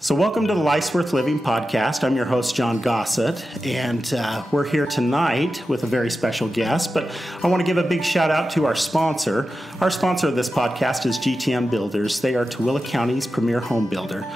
So, welcome to the Life's Worth Living podcast. I'm your host, John Gossett, and uh, we're here tonight with a very special guest. But I want to give a big shout out to our sponsor. Our sponsor of this podcast is GTM Builders. They are Tooele County's premier home builder.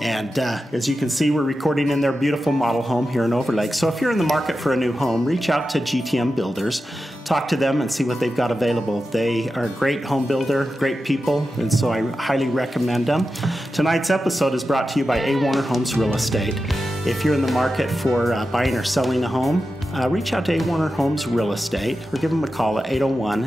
And uh, as you can see, we're recording in their beautiful model home here in Overlake. So if you're in the market for a new home, reach out to GTM Builders, talk to them, and see what they've got available. They are a great home builder, great people, and so I highly recommend them. Tonight's episode is brought to you by A. Warner Homes Real Estate. If you're in the market for uh, buying or selling a home, uh, reach out to A. Warner Homes Real Estate or give them a call at 801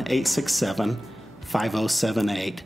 867 5078.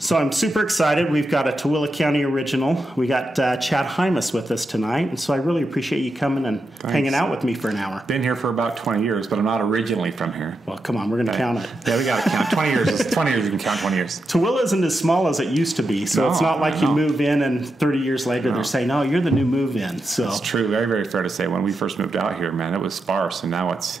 So I'm super excited. We've got a Tooele County original. We got uh, Chad Hymas with us tonight, and so I really appreciate you coming and Thanks. hanging out with me for an hour. Been here for about 20 years, but I'm not originally from here. Well, come on, we're going to count it. Yeah, we got to count. 20 years is 20 years. You can count 20 years. Tooele isn't as small as it used to be, so No, it's not like you move in and 30 years later they're saying, "Oh, you're the new move-in." So It's true. Very, very fair to say. When we first moved out here, man, it was sparse, and now it's,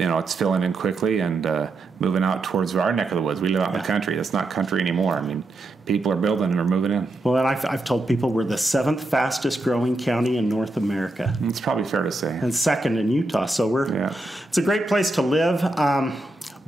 you know, it's filling in quickly and uh, moving out towards our neck of the woods. We live out in the country. It's not country anymore. I mean, people are building and are moving in. Well, and I've, I've told people we're the seventh fastest growing county in North America It's probably fair to say. and second in Utah. So we're Yeah. it's a great place to live. Um,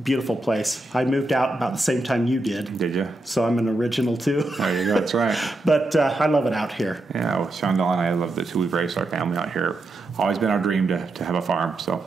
beautiful place. I moved out about the same time you did, Did you? so I'm an original too. There you go. That's right. But uh, I love it out here. Yeah, well, Shondell and I love it too. We've raised our family out here. Always been our dream to, to have a farm. So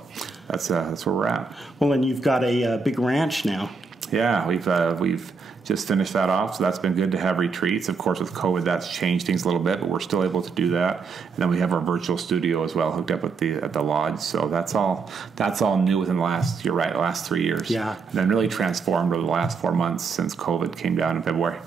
that's uh, that's where we're at. Well, and you've got a uh, big ranch now. Yeah, we've uh, we've just finished that off, so that's been good to have retreats. Of course, with COVID, that's changed things a little bit, but we're still able to do that. And then we have our virtual studio as well, hooked up at the at the lodge. So that's all that's all new within the last you're right, the last three years. Yeah. and then really transformed over the last four months since COVID came down in February.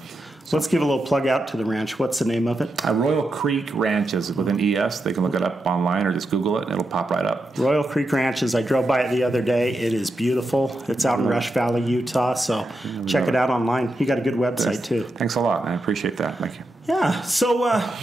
So let's give a little plug out to the ranch. What's the name of it? Uh, Royal Creek Ranches with an ES. They can look it up online or just Google it, and it'll pop right up. Royal Creek Ranches. I drove by it the other day. It is beautiful. It's out in Rush Valley, Utah. So check it out online. You got a good website too. Thanks a lot. I appreciate that. Thank you. Yeah. So, uh,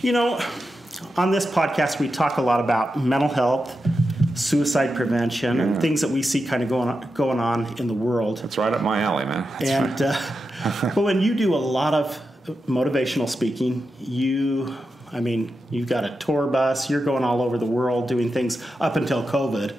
you know, on this podcast, we talk a lot about mental health, suicide prevention, and things that we see kind of going on, going on in the world. That's right up my alley, man. That's and right. uh, well, and you do a lot of motivational speaking. You, I mean, you've got a tour bus. You're going all over the world doing things up until COVID,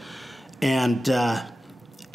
and uh,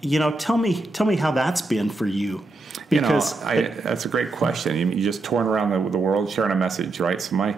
you know, tell me, tell me how that's been for you. You know, I, that's a great question. You, you just touring around the, the world sharing a message, right? So my,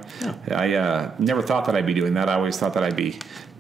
I uh, never thought that I'd be doing that. I always thought that I'd be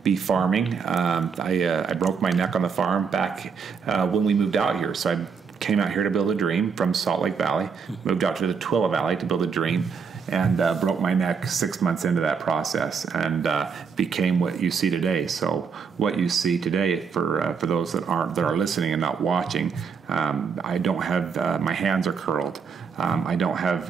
be farming. Um, I uh, I broke my neck on the farm back uh, when we moved out here. So I came out here to build a dream from Salt Lake Valley. Moved out to the Tooele Valley to build a dream. And uh, broke my neck six months into that process, and uh, became what you see today. So, what you see today, for uh, for those that aren't that are listening and not watching, um, I don't have uh, my hands are curled. Um, I don't have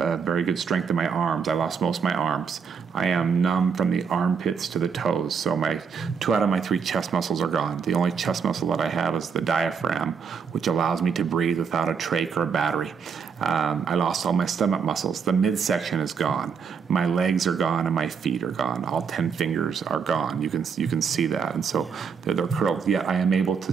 uh, very good strength in my arms. I lost most of my arms. I am numb from the armpits to the toes. So my two out of my three chest muscles are gone. The only chest muscle that I have is the diaphragm, which allows me to breathe without a trach or a battery. Um, I lost all my stomach muscles. The midsection is gone. My legs are gone and my feet are gone. All ten fingers are gone. You can you can see that, and so they're, they're curled. Yet I am able to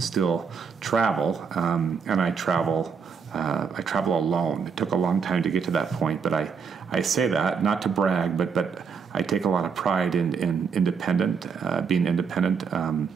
still travel, um, and I travel. Uh, I travel alone. It took a long time to get to that point, but I, I say that not to brag, but but I take a lot of pride in in independent, uh, being independent. Um,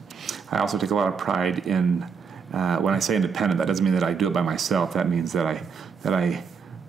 I also take a lot of pride in uh, when I say independent. That doesn't mean that I do it by myself. That means that I that I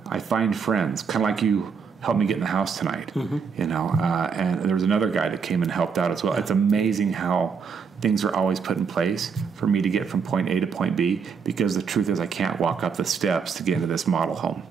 I find friends, kind of like you helped me get in the house tonight. You know, uh, and there was another guy that came and helped out as well. It's amazing how things are always put in place for me to get from point A to point B because the truth is I can't walk up the steps to get into this model home.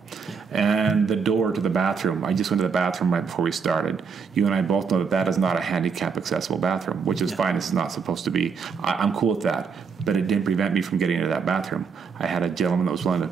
And the door to the bathroom, I just went to the bathroom right before we started. You and I both know that that is not a handicap accessible bathroom, which is fine. This is not supposed to be. I, I'm cool with that. But it didn't prevent me from getting into that bathroom. I had a gentleman that was willing to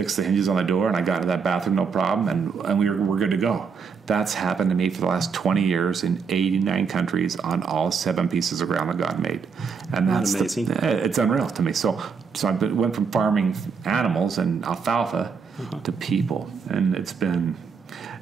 fix the hinges on the door and I got into that bathroom no problem and, and we were, we're good to go. That's happened to me for the last 20 years in 89 countries on all seven pieces of ground that God made. And that's the- amazing? it's unreal to me. So, so I went from farming animals and alfalfa to people and it's been,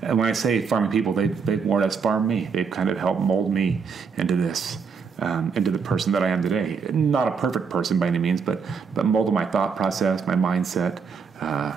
and when I say farming people, they, they've more or less farmed me. They've kind of helped mold me into this um, into the person that I am today. Not a perfect person by any means, but but molded my thought process, my mindset. Uh,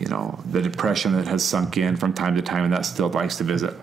you know, the depression that has sunk in from time to time, and that still likes to visit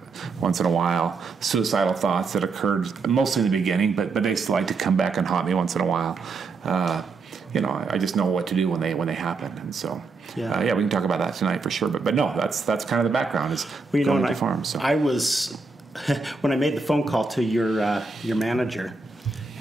once in a while. Suicidal thoughts that occurred mostly in the beginning, but but they still like to come back and haunt me once in a while. Uh, you know, I just know what to do when they when they happen, and so yeah, uh, yeah, we can talk about that tonight for sure. But but no, that's that's kind of the background is well, you going know, to I, farm. So I was when I made the phone call to your uh, your manager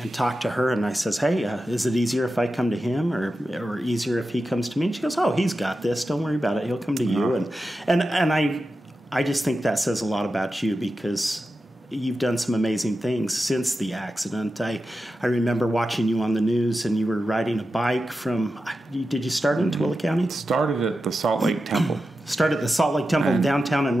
and talked to her, and I says, "Hey, uh, is it easier if I come to him, or or easier if he comes to me?" And she goes, "Oh, he's got this. Don't worry about it. He'll come to you." Uh-huh. And and and I I just think that says a lot about you because you've done some amazing things since the accident. I I remember watching you on the news, and you were riding a bike from. Did you start in Tooele County? Started at the Salt Lake Temple. Started at the Salt Lake Temple and downtown and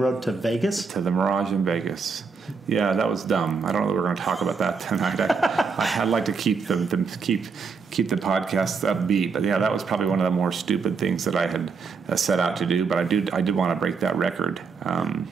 rode to Vegas. To the Mirage in Vegas. Yeah, that was dumb. I don't know that we're going to talk about that tonight. I, would like to keep the, the, keep keep the podcast upbeat, but yeah, that was probably one of the more stupid things that I had uh, set out to do. But I do I did want to break that record. Um,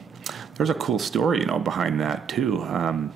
there's a cool story, you know, behind that too. Um,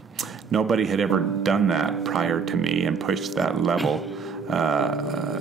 nobody had ever done that prior to me and pushed that level uh,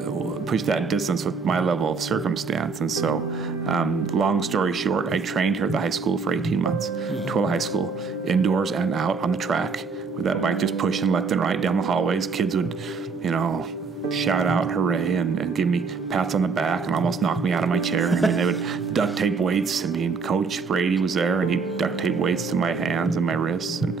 push that distance with my level of circumstance. And so, um, long story short, I trained here at the high school for 18 months, Tooele High School, indoors and out on the track with that bike just pushing left and right down the hallways. Kids would, you know, shout out hooray and, and, give me pats on the back and almost knock me out of my chair. I mean, they would duct tape weights. I mean, Coach Brady was there and he duct tape weights to my hands and my wrists, and,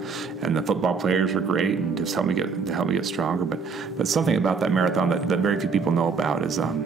and the football players were great and just helped me get to help me get stronger. But but something about that marathon that, that very few people know about is um,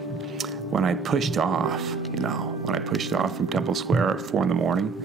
when I pushed off, you know, when I pushed off from Temple Square at four in the morning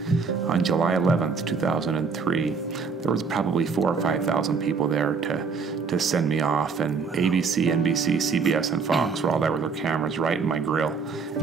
on July 11th, 2003, there was probably four or five thousand people there to to send me off, and ABC, NBC, CBS, and Fox were all there with their cameras right in my grill,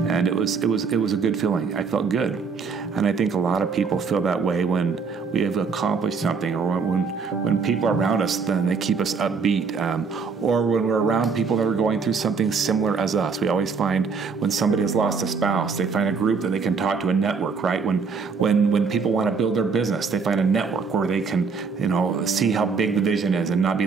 and it was it was it was a good feeling. I felt good, and I think a lot of people feel that way when we have accomplished something, or when when people around us, then they keep us upbeat, um, or when we're around people that are going through something similar as us. We always find when somebody has lost a spouse, they find a group that they can talk to, a network, right? When when when people want to build their business, they find a network where they can you know see how big the vision is and not be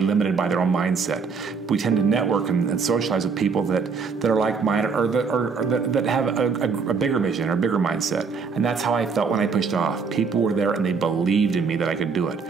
limited by their own mindset. We tend to network and, and socialize with people that that are like minded or that or, or that, that have a, a, a bigger vision or bigger mindset, and that's how I felt when I pushed off. People were there and they believed in me that I could do it,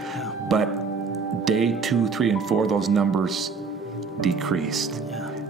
but day two, three, and four, those numbers decreased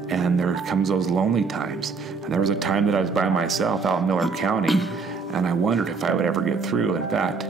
and there comes those lonely times. And there was a time that I was by myself out in Millard County, and I wondered if I would ever get through. In fact,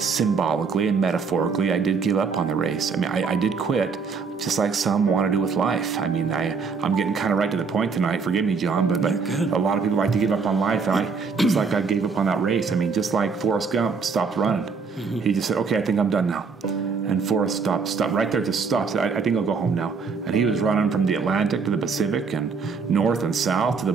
symbolically and metaphorically, I did give up on the race. I mean, I, I did quit, just like some want to do with life. I mean, I I'm getting kind of right to the point tonight. Forgive me, John, but but a lot of people like to give up on life. And I just like I gave up on that race. I mean, just like Forrest Gump stopped running. Mm-hmm. He just said, "Okay, I think I'm done now." And Forrest stopped, stopped right there, just stopped. I, I, think I'll go home now. And he was running from the Atlantic to the Pacific and north and south to the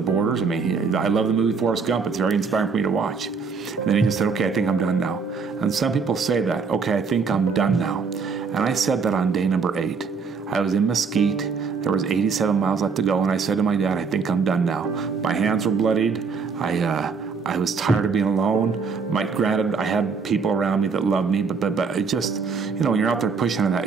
borders. I mean, he, I love the movie Forrest Gump. It's very inspiring for me to watch. And then he just said, okay, I think I'm done now. And some people say that, okay, I think I'm done now. And I said that on day number eight. I was in Mesquite. There was 87 miles left to go, and I said to my dad, "I think I'm done now." My hands were bloodied. I uh, I was tired of being alone. My granted, I had people around me that loved me, but but but it just you know when you're out there pushing in that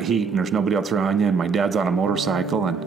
heat and there's nobody else around you, and my dad's on a motorcycle, and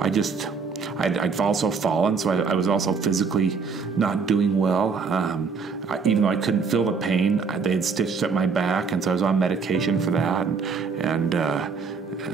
I just I'd, I'd also fallen, so I, I, was also physically not doing well. Um, I, even though I couldn't feel the pain, they had stitched up my back, and so I was on medication for that and, and uh,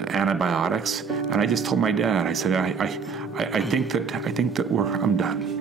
antibiotics. And I just told my dad, I said, I, I, I think that I think that we're I'm done.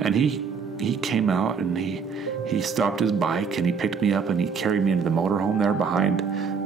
And he he came out and he he stopped his bike and he picked me up and he carried me into the motorhome there behind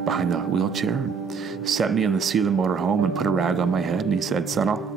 behind the wheelchair and set me in the seat of the motorhome and put a rag on my head and he said, "Son, I'll,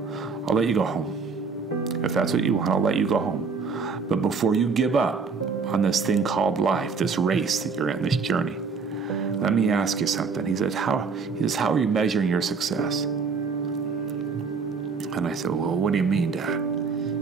I'll let you go home. If that's what you want, I'll let you go home. But before you give up on this thing called life, this race that you're in, this journey, let me ask you something." He said, "How?" He says, "How are you measuring your success?" And I said, "Well, what do you mean, Dad?"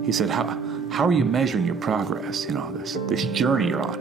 He said, "How?" How are you measuring your progress? You know, this this journey you're on.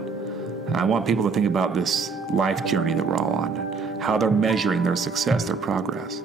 And I want people to think about this life journey that we're all on, how they're measuring their success, their progress.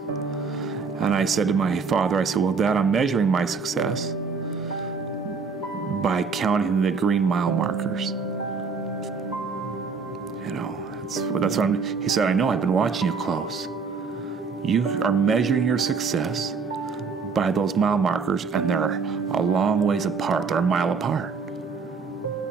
And I said to my father, I said, Well, Dad, I'm measuring my success by counting the green mile markers. You know, that's, that's what I'm. He said, I know, I've been watching you close. You are measuring your success by those mile markers, and they're a long ways apart. They're a mile apart.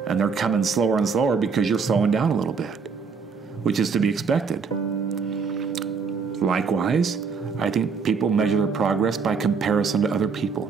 and they're coming slower and slower because you're slowing down a little bit, which is to be expected. Likewise, I think people measure their progress by comparison to other people,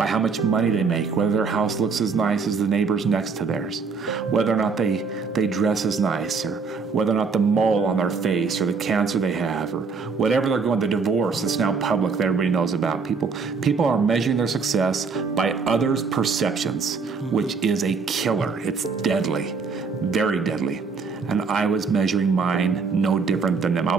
by how much money they make, whether their house looks as nice as the neighbors next to theirs, whether or not they, they dress as nice, or whether or not the mole on their face, or the cancer they have, or whatever they're going, the divorce that's now public that everybody knows about. People, people are measuring their success by others' perceptions, which is a killer. It's deadly, very deadly and I was measuring mine no different than them. I'll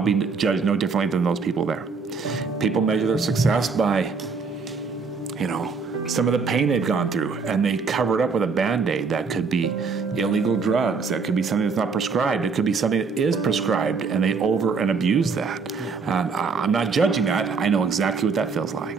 be judged no differently than those people there. People measure their success by, you know, some of the pain they've gone through, and they cover it up with a band aid. That could be illegal drugs, that could be something that's not prescribed, it could be something that is prescribed, and they over and abuse that. Um, I'm not judging that, I know exactly what that feels like.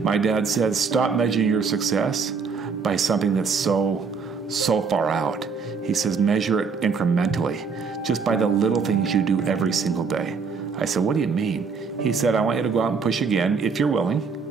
My dad says, Stop measuring your success by something that's so, so far out. He says, measure it incrementally, just by the little things you do every single day. I said, What do you mean? He said, I want you to go out and push again if you're willing.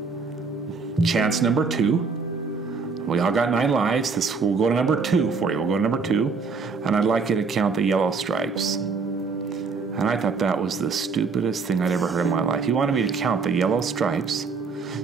Chance number two. We all got nine lives. This we'll go to number two for you. We'll go to number two. And I'd like you to count the yellow stripes. And I thought that was the stupidest thing I'd ever heard in my life. He wanted me to count the yellow stripes.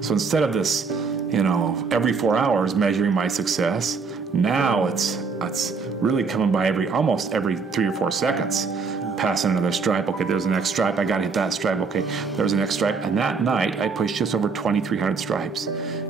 So instead of this, you know, every four hours measuring my success, now it's it's really coming by every almost every three or four seconds passing another stripe okay there's the next stripe i gotta hit that stripe okay there's the next stripe. And that night i pushed just over 2300 stripes.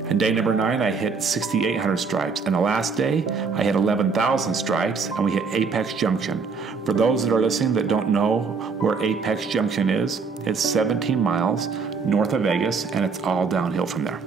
And day number nine i hit 6800 stripes. And the last day i hit 11000 stripes and we hit apex junction. For those that are listening that don't know where apex junction is it's 17 miles north of vegas and it's all downhill from there.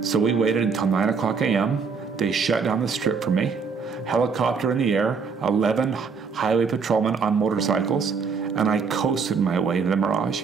So we waited until 9 o'clock am they shut down the strip for me. Helicopter in the air, 11 highway patrolmen on motorcycles, and I coasted my way to the Mirage.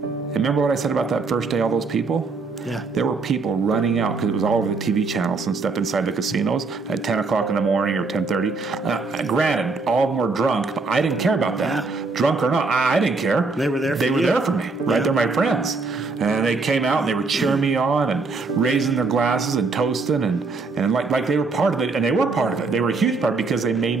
And remember what I said about that first day, all those people? Yeah. There were people running out because it was all over the TV channels and stuff inside the casinos at 10 o'clock in the morning or 10:30. Uh, granted, all of them were drunk, but I didn't care about that. Yeah. Drunk or not, I, I, didn't care. They were there. they you. were there for me. Right, yeah. they're my friends and they came out and they were cheering me on and raising their glasses and toasting and, and like, like they were part of it. And they were part of it. They were a huge part because they made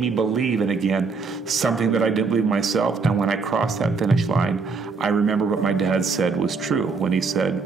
me believe in again something that i didn't believe myself. And when i crossed that finish line i remember what my dad said was true when he said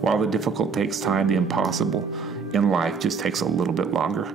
while the difficult takes time the impossible in life just takes a little bit longer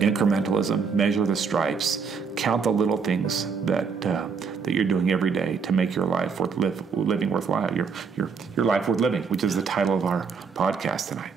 incrementalism, measure the stripes, count the little things that uh, that you're doing every day to make your life worth live, living worthwhile. Your your your life worth living, which is the title of our podcast tonight.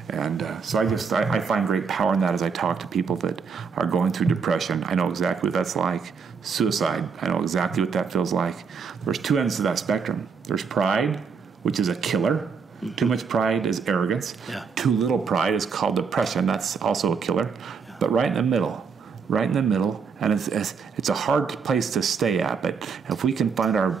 And uh, so I just I, I, find great power in that as I talk to people that are going through depression. I know exactly what that's like. Suicide. I know exactly what that feels like. There's two ends to that spectrum. There's pride, which is a killer. Too much pride is arrogance. Yeah. Too little pride is called depression. That's also a killer but right in the middle, right in the middle. And it's, it's, it's a hard place to stay at, but if we can find our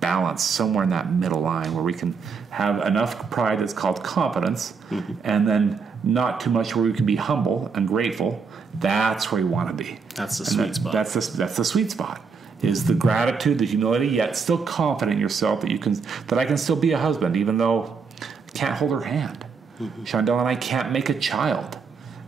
balance somewhere in that middle line where we can have enough pride that's called confidence mm-hmm. and then not too much where we can be humble and grateful, that's where we want to be. That's the sweet that, spot. That's the, that's the sweet spot. Is the gratitude, the humility, yet still confident in yourself that you can that I can still be a husband, even though I can't hold her hand. Mm-hmm. Shondell and I can't make a child.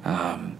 Um,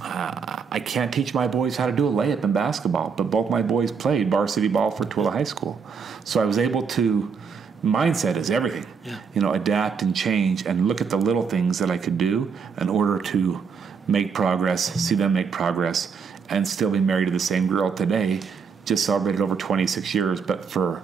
uh, I can't teach my boys how to do a layup in basketball, but both my boys played varsity ball for Tooele High School. So I was able to, mindset is everything, yeah. you know, adapt and change and look at the little things that I could do in order to make progress, see them make progress, and still be married to the same girl today. Just celebrated over 26 years, but for,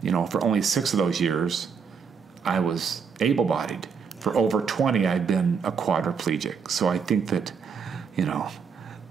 you know, for only six of those years, I was able bodied. For over 20, I've been a quadriplegic. So I think that you know,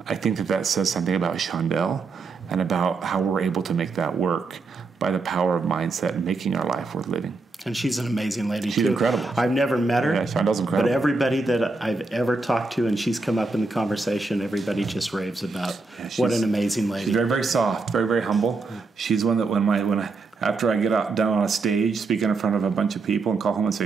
I think that that says something about Shondell and about how we're able to make that work by the power of mindset and making our life worth living. And she's an amazing lady. She's too. incredible. I've never met her. Yeah, Shondell's incredible. But everybody that I've ever talked to and she's come up in the conversation, everybody just raves about yeah, what an amazing lady. She's very, very soft, very, very humble. She's one that when my when I after I get out down on a stage speaking in front of a bunch of people and call home and say,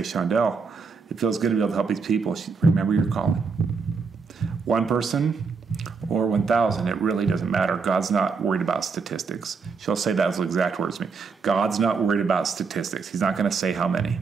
Shondell, it feels good to be able to help these people. She, remember your calling one person or 1,000, it really doesn't matter. God's not worried about statistics. She'll say that as exact words to me. God's not worried about statistics. He's not going to say how many.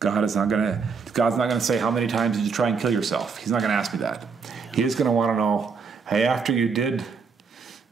God is not gonna God's not gonna say how many times did you try and kill yourself. He's not gonna ask me that. He's gonna want to know, hey, after you did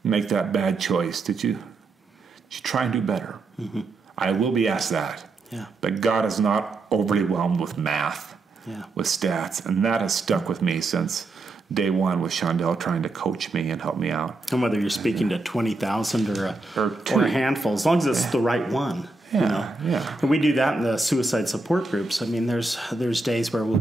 make that bad choice, did you did you try and do better? Mm-hmm. I will be asked that. Yeah. But God is not overwhelmed with math, Yeah. with stats, and that has stuck with me since day one with Shondell trying to coach me and help me out. And whether you're speaking to 20,000 or a, Or or, a handful, as long as it's the right one. you Yeah, know? yeah. And we do that in the suicide support groups. I mean, there's there's days where we'll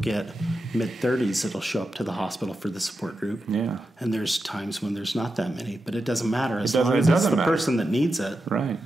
get mid 30s that'll show up to the hospital for the support group. Yeah. And there's times when there's not that many, but it doesn't matter as doesn't- long it as it's the matter. person that needs it. Right.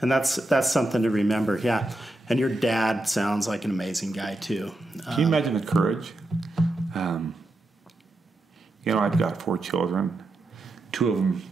And that's that's something to remember. Yeah. And your dad sounds like an amazing guy too. Can you imagine the courage? Um, you know, I've got four children. Two of them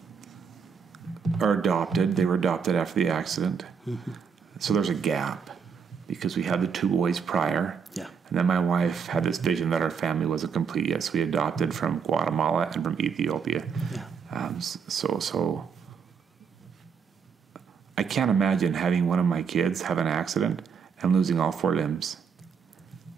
are adopted. They were adopted after the accident. So there's a gap because we had the two boys prior. Yeah. And then my wife had this vision that our family wasn't complete yet. So we adopted from Guatemala and from Ethiopia. Yeah. Um, so, so I can't imagine having one of my kids have an accident and losing all four limbs.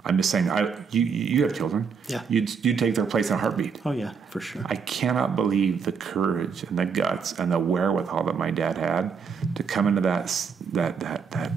I'm just saying, I you you have children. Yeah. You'd you'd take their place in a heartbeat. Oh yeah, for sure. I cannot believe the courage and the guts and the wherewithal that my dad had to come into that that that that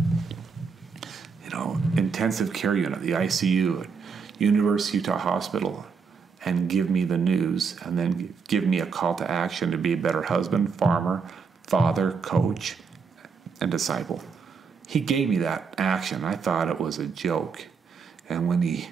you know intensive care unit, the ICU at University of Utah Hospital, and give me the news, and then give me a call to action to be a better husband, farmer, father, coach, and disciple. He gave me that action. I thought it was a joke, and when he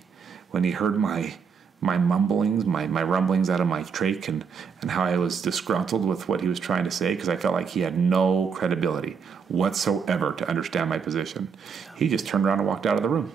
when he heard my my mumblings, my, my rumblings out of my trach, and, and how I was disgruntled with what he was trying to say because I felt like he had no credibility whatsoever to understand my position. He just turned around and walked out of the room.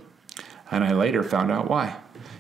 And I later found out why.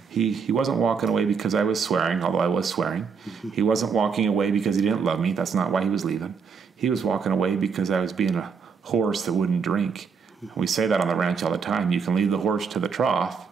He, he wasn't walking away because I was swearing, although I was swearing. Mm-hmm. He wasn't walking away because he didn't love me. That's not why he was leaving. He was walking away because I was being a horse that wouldn't drink. Mm-hmm. We say that on the ranch all the time. You can lead the horse to the trough,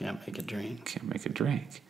Can't make a drink. can't make a drink.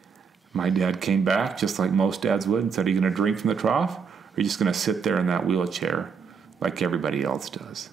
My dad came back just like most dads would and said, Are you going to drink from the trough? Or are you just going to sit there in that wheelchair like everybody else does?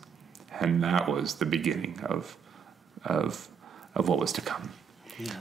And that was the beginning of, of, of what was to come.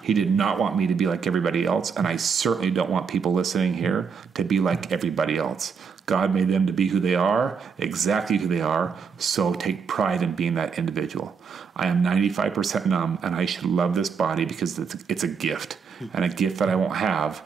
He did not want me to be like everybody else, and I certainly don't want people listening here to be like everybody else. God made them to be who they are, exactly who they are, so take pride in being that individual. I am 95% numb, and I should love this body because it's, it's a gift, and a gift that I won't have,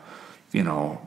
you know,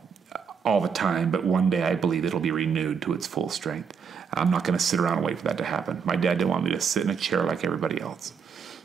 all the time, but one day I believe it'll be renewed to its full strength. I'm not going to sit around and wait for that to happen. My dad didn't want me to sit in a chair like everybody else.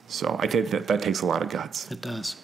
So I think that that takes a lot of guts. It does.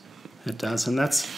It does. And that's,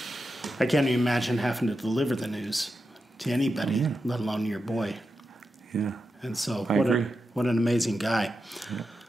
I can't even imagine having to deliver the news to anybody, oh, let alone your boy. Yeah. And so, I what, agree. A, what an amazing guy.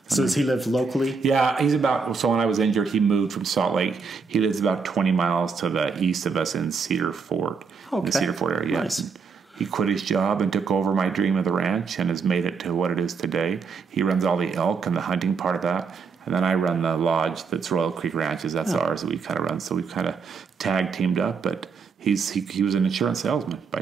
So, does he live locally? Yeah, he's about. So when I was injured, he moved from Salt Lake. He lives about 20 miles to the east of us in Cedar Fort, in the Cedar Fort area. Nice. Yes. He quit his job and took over my dream of the ranch and has made it to what it is today. He runs all the elk and the hunting part of that. And then I run the lodge that's Royal Creek Ranches. That's oh. ours that we kind of run. So we've kind of tag teamed up. But he's he, he was an insurance salesman by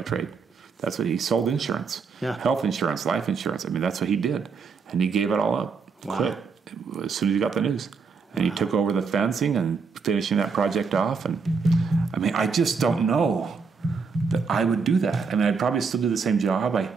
trade. That's what he sold insurance, Yeah. health insurance, life insurance. I mean, that's what he did, and he gave it all up. Wow. Quit as soon as he got the news, and he took over the fencing and finishing that project off. And I mean, I just don't know that I would do that. I mean, I'd probably still do the same job. I,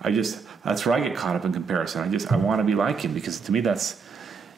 I just that's where I get caught up in comparison. I just I want to be like him because to me that's,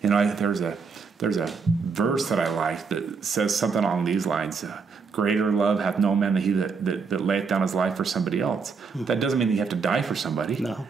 you know, I, there's a there's a verse that I like that says something along these lines. Uh, Greater love hath no man than he that, that, that layeth down his life for somebody else. That doesn't mean that you have to die for somebody. No.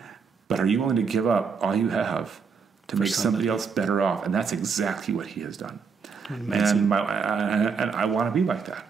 But are you willing to give up all you have to make somebody. somebody. else better off? And that's exactly what he has done. Amazing. And my I, I, and I want to be like that.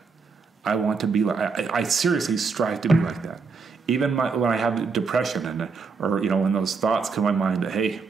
I want to be like. I, I seriously strive to be like that. Even my, when I have depression and or you know when those thoughts come to my mind that hey,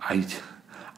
I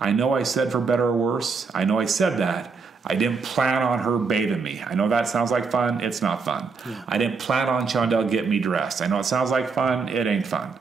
I know I said for better or worse. I know I said that. I didn't plan on her bathing me. I know that sounds like fun. It's not fun. I didn't plan on Shondell getting me dressed. I know it sounds like fun. It ain't fun.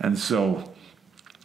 And so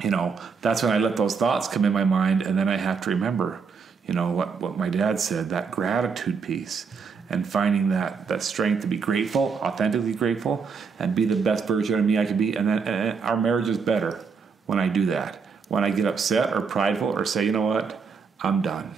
you know, that's when I let those thoughts come in my mind, and then I have to remember, you know, what, what my dad said, that gratitude piece, and finding that that strength to be grateful, authentically grateful, and be the best version of me I can be. And then and our marriage is better when I do that. When I get upset or prideful or say, you know what, I'm done.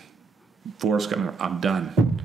Forrest Gump, I'm done.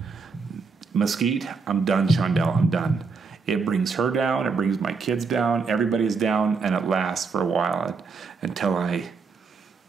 Mesquite, I'm done. Shondell, I'm done. It brings her down. It brings my kids down. Everybody's down, and it lasts for a while until I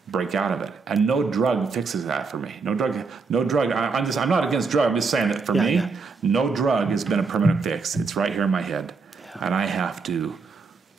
break out of it. And no drug fixes that for me. No drug. No drug. I, am just. I'm not against drug. I'm just saying that for yeah, me, yeah. no drug has been a permanent fix. It's right here in my head, and I have to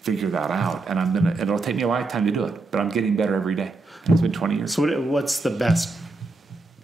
figure that out. And I'm gonna. It'll take me a lifetime to do it, but I'm getting better every day. It's been 20 years. So what, what's the best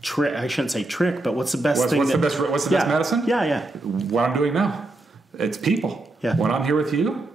trick? I shouldn't say trick, but what's the best what's, thing? What's that, the best? What's the best medicine? Yeah, yeah. What I'm doing now. It's people. Yeah. When I'm here with you,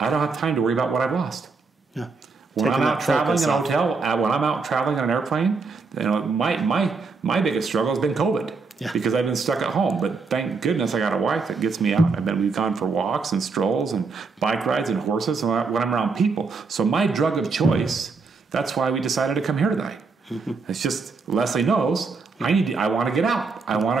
I don't have time to worry about what I've lost. Yeah. When I'm out traveling in a hotel, uh, when I'm out traveling on an airplane, you know, my my my biggest struggle has been COVID. Yeah. Because I've been stuck at home, but thank goodness I got a wife that gets me out. I've been we've gone for walks and strolls and bike rides and horses and when I'm around people. So my drug of choice. That's why we decided to come here tonight. It's just Leslie knows I need. To, I want to get out. I want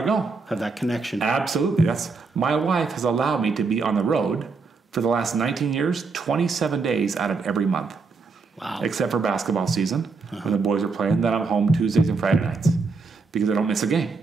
to go. Have that connection. Absolutely. That's my wife has allowed me to be on the road for the last 19 years, 27 days out of every month. Wow. Except for basketball season uh-huh. when the boys are playing. Then I'm home Tuesdays and Friday nights because I don't miss a game.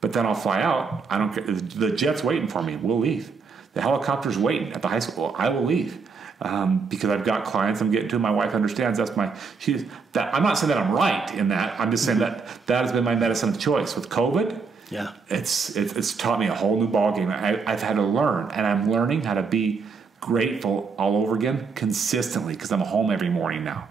But then I'll fly out. I don't care. The jet's waiting for me. We'll leave. The helicopter's waiting at the high school. I will leave. Um, because I've got clients I'm getting to. My wife understands that's my. She's that. I'm not saying that I'm right in that. I'm just saying mm-hmm. that that has been my medicine of choice with COVID. Yeah, it's it's, it's taught me a whole new ballgame. I, I've had to learn, and I'm learning how to be grateful all over again consistently because I'm home every morning now.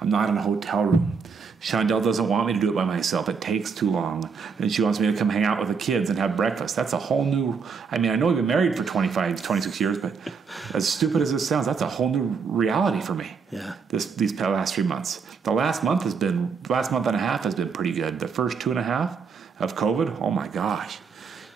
I'm not in a hotel room. Shondell doesn't want me to do it by myself. It takes too long. And she wants me to come hang out with the kids and have breakfast. That's a whole new, I mean, I know we've been married for 25, 26 years, but as stupid as this sounds, that's a whole new reality for me. Yeah. This, these last three months. The last month has been, last month and a half has been pretty good. The first two and a half of COVID, oh my gosh.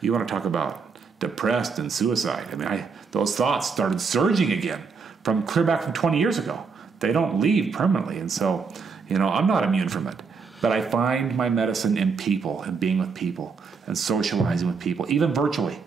You want to talk about depressed and suicide. I mean, I, those thoughts started surging again from clear back from 20 years ago. They don't leave permanently. And so, you know, I'm not immune from it. But I find my medicine in people and being with people and socializing with people, even virtually.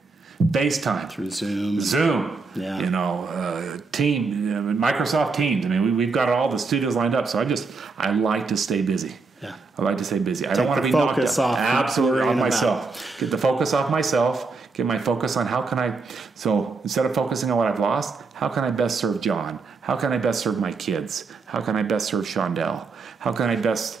FaceTime. Through Zoom. Zoom. Yeah. You know, uh, Team, Microsoft Teams. I mean, we, have got all the studios lined up. So I just, I like to stay busy. Yeah. I like to stay busy. Take I don't want to be focus knocked off. Absolutely on myself. Get the focus off myself. Get my focus on how can I. So instead of focusing on what I've lost, how can I best serve John? How can I best serve my kids? How can I best serve Shondell? How can I best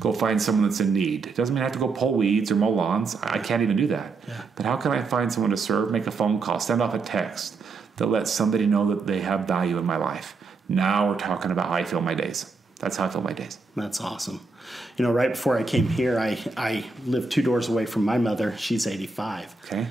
go find someone that's in need? It doesn't mean I have to go pull weeds or mow lawns. I can't even do that. Yeah. But how can I find someone to serve? Make a phone call, send off a text that lets somebody know that they have value in my life. Now we're talking about how I feel my days. That's how I feel my days. That's awesome. You know, right before I came here, I, I lived two doors away from my mother. She's 85. Okay.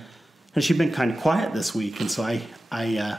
And she'd been kind of quiet this week. And so I, I uh,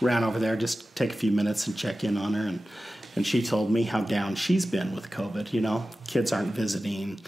ran over there just take a few minutes and check in on her. And, and she told me how down she's been with COVID. You know, kids aren't visiting,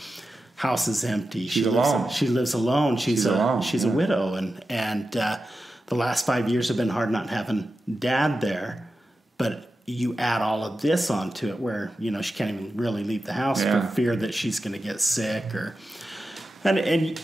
house is empty. She's she alone. Lives, she lives alone. She's, she's a, alone. She's yeah. a widow. And, and uh, the last five years have been hard not having dad there. But you add all of this onto it where you know she can't even really leave the house yeah. for fear that she's going to get sick or and and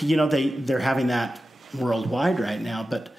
you know they they're having that worldwide right now but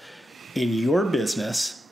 in your business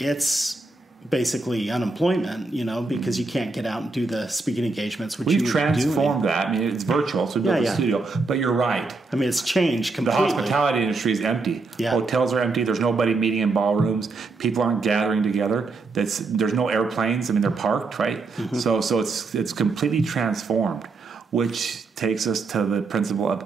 it's basically unemployment, you know, because you can't get out and do the speaking engagements. Which We've transformed that. I mean, it's virtual, so build yeah, yeah. a studio. But you're right. I mean, it's changed completely. The hospitality industry is empty. Yeah. Hotels are empty. There's nobody meeting in ballrooms. People aren't gathering together. That's there's no airplanes. I mean, they're parked, right? Mm-hmm. So so it's it's completely transformed, which takes us to the principle of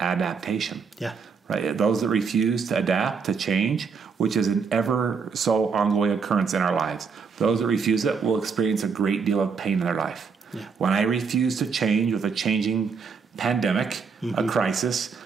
adaptation. Yeah. Right. Those that refuse to adapt to change, which is an ever so ongoing occurrence in our lives those that refuse it will experience a great deal of pain in their life. Yeah. When I refuse to change with a changing pandemic, mm-hmm. a crisis,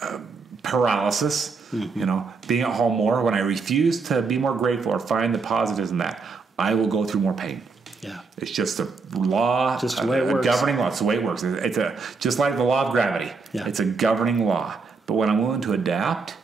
uh, paralysis, mm-hmm. you know, being at home more, when I refuse to be more grateful or find the positives in that, I will go through more pain. Yeah. It's just a law, just the way it a, works. governing law. It's the way it works. It's a just like the law of gravity. Yeah. It's a governing law. But when I'm willing to adapt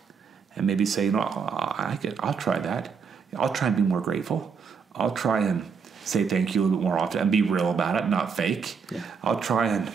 and maybe say, you know, I could, I'll try that. I'll try and be more grateful. I'll try and say thank you a little bit more often and be real about it, not fake. Yeah. I'll try and,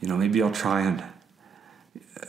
you know, maybe I'll try and,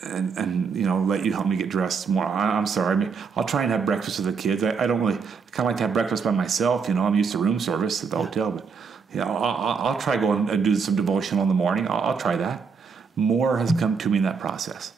and, and you know, let you help me get dressed more. I, am sorry. I mean, I'll try and have breakfast with the kids. I, I don't really kind of like to have breakfast by myself. You know, I'm used to room service at the yeah. hotel, but yeah, I'll, I'll, I'll, try going and do some devotional in the morning. I'll, I'll try that. more has come to me in that process.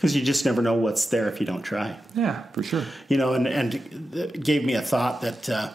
Because you just never know what's there if you don't try. Yeah, for sure. You know, and, and it gave me a thought that, uh,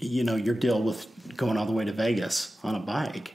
you know, your deal with going all the way to Vegas on a bike.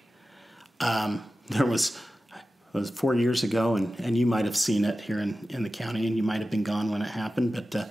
Um, there was, it was four years ago, and, and you might have seen it here in, in the county, and you might have been gone when it happened, but uh,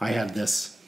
I had this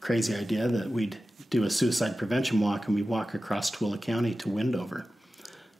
crazy idea that we'd do a suicide prevention walk and we walk across Tooele County to Wendover.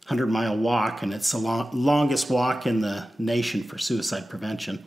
100 mile walk, and it's the long, longest walk in the nation for suicide prevention.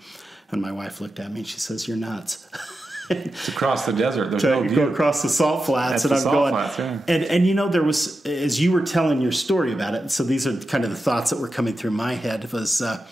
And my wife looked at me and she says, You're nuts. it's across the desert. There's to no go across the salt flats, That's and I'm salt going. Flats, yeah. And and you know there was as you were telling your story about it. So these are kind of the thoughts that were coming through my head. Was uh,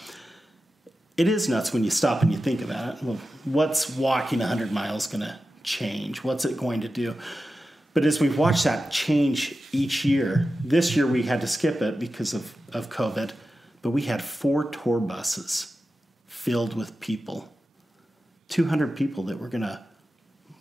it is nuts when you stop and you think about it. Well, what's walking 100 miles going to change? What's it going to do? But as we've watched that change each year, this year we had to skip it because of, of COVID, but we had four tour buses filled with people 200 people that were going to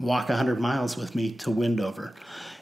walk 100 miles with me to Wendover.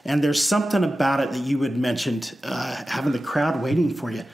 And there's something about it that you had mentioned, uh, having the crowd waiting for you.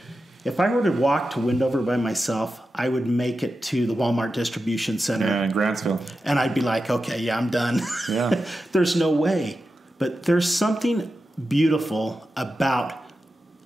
If I were to walk to Wendover by myself, I would make it to the Walmart distribution center. Yeah, in Grantsville. And I'd be like, okay, yeah, I'm done. Yeah. there's no way. But there's something beautiful about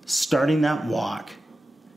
starting that walk.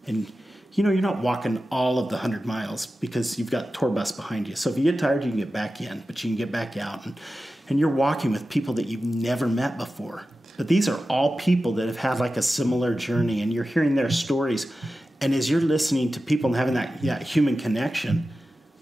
And, you know, you're not walking all of the 100 miles because you've got tour bus behind you. So if you get tired, you can get back in, but you can get back out. And, and you're walking with people that you've never met before. But these are all people that have had like a similar journey, and you're hearing their stories. And as you're listening to people and having that, that human connection,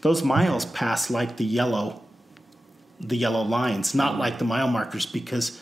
those miles pass like the yellow the yellow lines, not mm-hmm. like the mile markers, because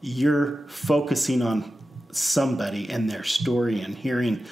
you're focusing on somebody and their story and hearing,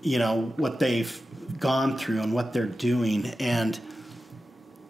you know, what they've gone through and what they're doing. And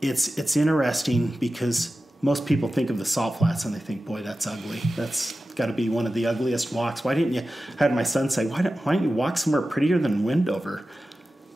it's it's interesting because most people think of the salt flats and they think, boy, that's ugly. That's got to be one of the ugliest walks. Why didn't you? I had my son say, why don't, why don't you walk somewhere prettier than Wendover?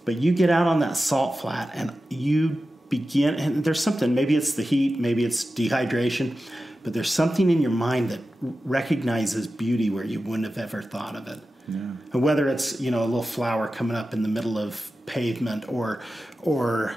But you get out on that salt flat and you begin, and there's something, maybe it's the heat, maybe it's dehydration, but there's something in your mind that recognizes beauty where you wouldn't have ever thought of it. Yeah. And whether it's, you know, a little flower coming up in the middle of pavement or, or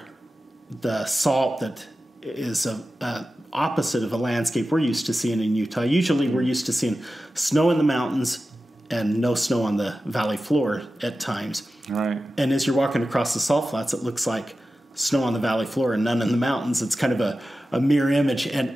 the salt that is a, a opposite of a landscape we're used to seeing in Utah. Usually we're used to seeing snow in the mountains and no snow on the valley floor at times. Right. And as you're walking across the salt flats, it looks like snow on the valley floor and none in the mountains. It's kind of a, a mirror image. And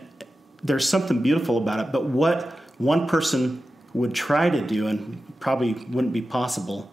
there's something beautiful about it. But what one person would try to do and probably wouldn't be possible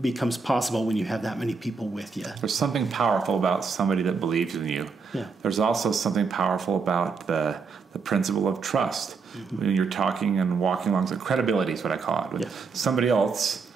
becomes possible when you have that many people with you. There's something powerful about somebody that believes in you. Yeah. There's also something powerful about the the principle of trust. Mm-hmm. When you're talking and walking along, so credibility is what I call it. With Yeah. somebody else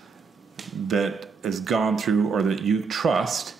that has gone through or that you trust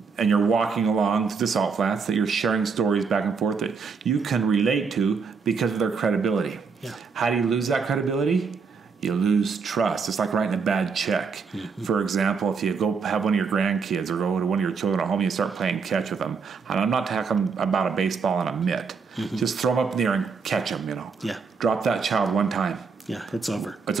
and you're walking along to the salt flats that you're sharing stories back and forth that you can relate to because of their credibility. Yeah. How do you lose that credibility? You lose trust. It's like writing a bad check. Mm-hmm. For example, if you go have one of your grandkids or go to one of your children at home and you start playing catch with them, and I'm not talking about a baseball and a mitt. Mm-hmm. Just throw them up in the air and catch them, you know. Yeah. Drop that child one time Yeah, it's over. it's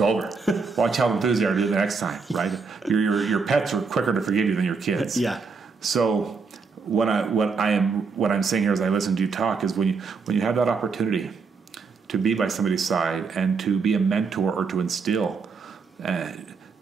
over. Watch how are do it the next time, right? Your, your, your pets are quicker to forgive you than your kids. Yeah. So what I what I am what I'm saying here as I listen to you talk is when you when you have that opportunity to be by somebody's side and to be a mentor or to instill, uh,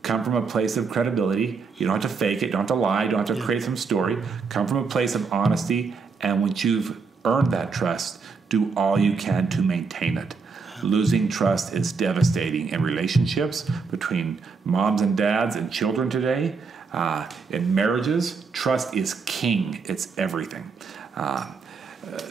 come from a place of credibility. You don't have to fake it. Don't have to lie. You don't have to create some story. Come from a place of honesty, and once you've earned that trust, do all you can to maintain it. Losing trust is devastating in relationships between moms and dads and children today. Uh, in marriages, trust is king. It's everything. Uh,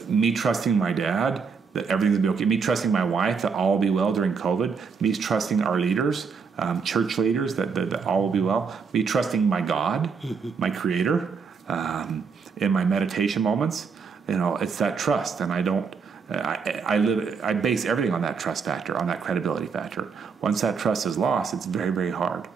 me trusting my dad that everything's gonna be okay. Me trusting my wife that all will be well during COVID. Me trusting our leaders, um, church leaders that, that, that all will be well. Me trusting my God, my Creator, um, in my meditation moments. You know, it's that trust, and I don't. I, I live. I base everything on that trust factor, on that credibility factor. Once that trust is lost, it's very, very hard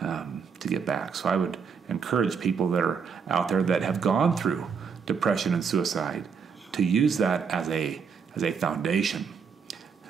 um, to get back. So I would encourage people that are out there that have gone through depression and suicide to use that as a as a foundation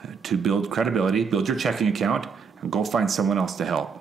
uh, to build credibility, build your checking account, and go find someone else to help.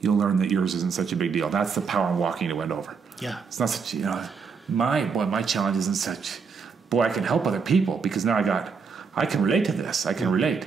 you'll learn that yours isn't such a big deal. That's the power in walking to Wendover. Yeah. It's not such, you know, my boy, my challenge isn't such. Boy, I can help other people because now I got, I can relate to this. I can relate.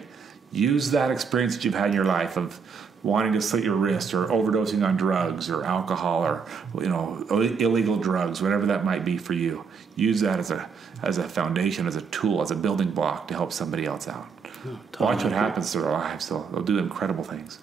Use that experience that you've had in your life of wanting to slit your wrist or overdosing on drugs or alcohol or you know illegal drugs, whatever that might be for you. Use that as a as a foundation, as a tool, as a building block to help somebody else out. Oh, totally Watch what happens to their lives. They'll, they'll do incredible things.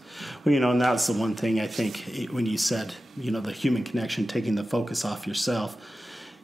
Well, you know, and that's the one thing I think eh, when you said, you know, the human connection, taking the focus off yourself.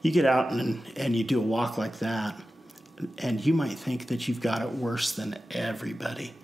You get out and, and you do a walk like that, and you might think that you've got it worse than everybody.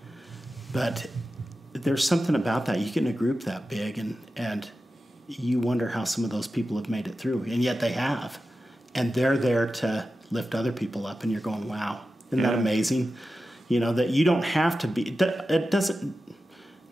But there's something about that. You get in a group that big, and and you wonder how some of those people have made it through, and yet they have, and they're there to lift other people up, and you're going, "Wow, isn't yeah. that amazing?" You know that you don't have to be. It doesn't.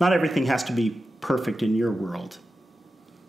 Not everything has to be perfect in your world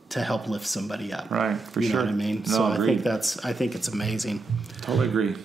to help lift somebody up. Right, for you sure. know what I mean? No, so. I think that's. I think it's amazing. Totally agree.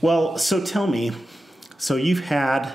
Well, so tell me, so you've had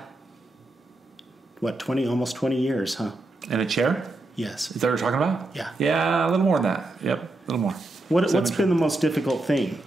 what twenty, almost twenty years, huh? In a chair? Yes. Is that what you're talking about? Yeah. Yeah, a little more than that. Yep, a little more. What, what's been the most difficult thing?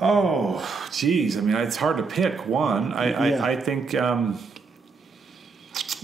Oh, geez. I mean, it's hard to pick one. I, yeah. I, I, think um,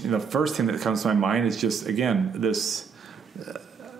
you know, the first thing that comes to my mind is just, again, this, uh,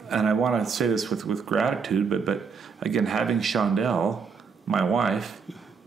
and I want to say this with, with gratitude, but, but again, having Shondell, my wife,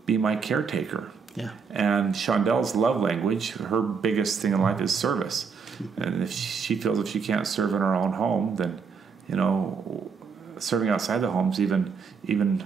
be my caretaker. Yeah. And Shondell's love language, her biggest thing in life is service. And if she feels if she can't serve in her own home, then, you know, serving outside the home's even even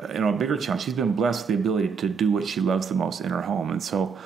uh, you know a bigger challenge. She's been blessed with the ability to do what she loves the most in her home, and so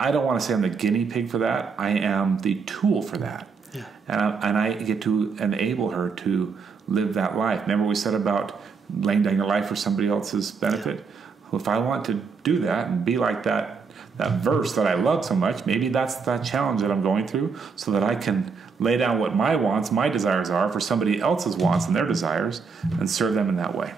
I don't want to say I'm the guinea pig for that. I am the tool for that, yeah. and I, and I get to enable her to live that life. Remember we said about laying down your life for somebody else's benefit. Yeah if I want to do that and be like that that verse that I love so much, maybe that's that challenge that I'm going through so that I can lay down what my wants, my desires are for somebody else's wants and their desires and serve them in that way.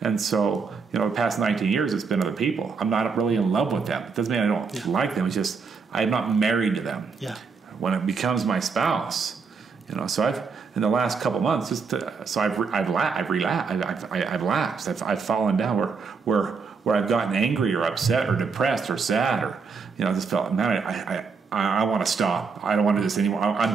And so, you know, the past 19 years, it's been other people. I'm not really in love with them. It doesn't mean I don't yeah. like them. It's just I'm not married to them. Yeah. When it becomes my spouse, you know, so I've in the last couple months, just to, so I've I've la- I've relapsed. I've, I've, I've lapsed. I've, I've fallen down where where where I've gotten angry or upset or depressed or sad or, you know, I just felt, man, I, I, I, I want to stop. I don't want to do this anymore. I'm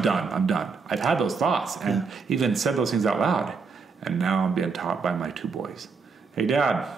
done. I'm done. I've had those thoughts and yeah. even said those things out loud. And now I'm being taught by my two boys. Hey, Dad,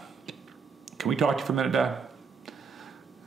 can we talk to you for a minute, Dad?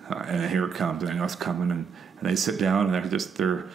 Uh, and here it comes. And I know it's coming. And, and they sit down and they're just, they're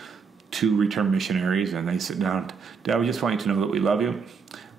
two returned missionaries. And they sit down. Dad, we just want you to know that we love you.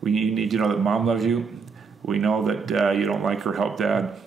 We need you to know that mom loves you. We know that uh, you don't like her help, Dad.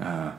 Uh,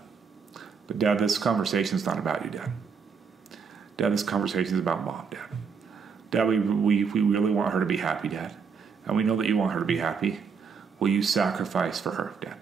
but Dad, this conversation is not about you, Dad. Dad, this conversation is about Mom, Dad. Dad, we, we, we really want her to be happy, Dad. And we know that you want her to be happy. Will you sacrifice for her, Dad?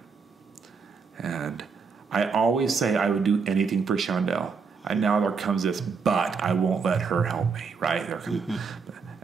And I always say I would do anything for Shondell. And now there comes this, but I won't let her help me, right? There comes, mm-hmm.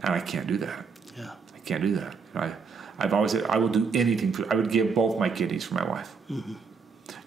And I can't do that. Yeah. I can't do that. I, I've always said I will do anything for. I would give both my kidneys for my wife. Mm-hmm.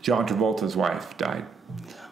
John Travolta's wife died.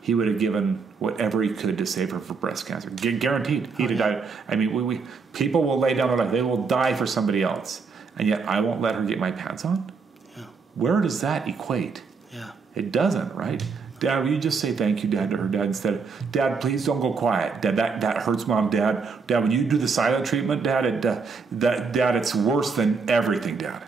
He would have given whatever he could to save her for breast cancer. guaranteed, he'd oh, have yeah. died. I mean, we, we people will lay down their life; they will die for somebody else, and yet I won't let her get my pants on. Yeah. Where does that equate? Yeah. It doesn't, right? Dad, will you just say thank you, Dad, to her dad instead of, Dad, please don't go quiet. Dad, that, that hurts mom, Dad. Dad, when you do the silent treatment, Dad, it, uh, that, Dad, it's worse than everything, Dad.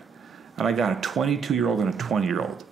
And I got a 22 year old and a 20 year old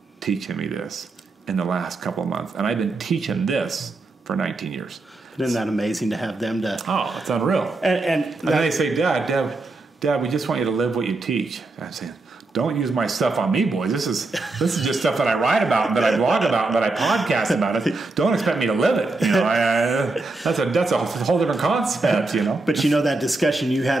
teaching me this in the last couple of months. And I've been teaching this for 19 years. Isn't that amazing to have them to? Oh, it's unreal. And, and, and then they say, Dad, Dad, Dad, we just want you to live what you teach. I'm saying, don't use my stuff on me, boys. This is this is just stuff that I write about, and that I blog about, and that I podcast about. It. Don't expect me to live it. You know, I, I, that's a that's a whole different concept. You know. But you know that discussion you had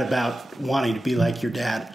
about wanting to be like your dad.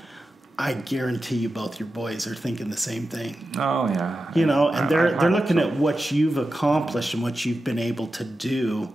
I guarantee you, both your boys are thinking the same thing. Oh yeah. You know, and they're they're looking at what you've accomplished and what you've been able to do,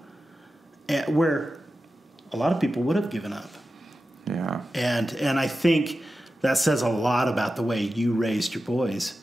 eh, where a lot of people would have given up. Yeah. And and I think that says a lot about the way you raised your boys.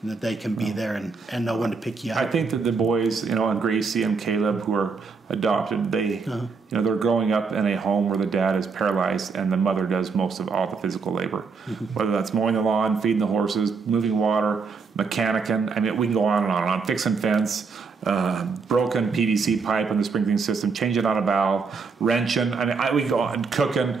That they can be there and, and know when to pick you up. I think that the boys, you know, and Gracie and Caleb, who are adopted, they, uh-huh. you know, they're growing up in a home where the dad is paralyzed and the mother does most of all the physical labor, mm-hmm. whether that's mowing the lawn, feeding the horses, moving water, mechanicking. I mean, we can go on and on and on. Fixing fence, uh, broken PVC pipe in the sprinkling system, changing out a valve, wrenching. I mean, I, we go on cooking,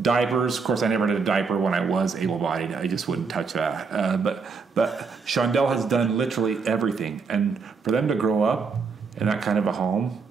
diapers. Of course, I never did a diaper when I was able-bodied. I just wouldn't touch that. Uh, but but Shondell has done literally everything, and for them to grow up in that kind of a home,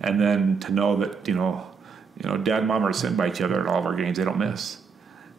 and then to know that you know, you know, dad and mom are sitting by each other at all of our games. They don't miss.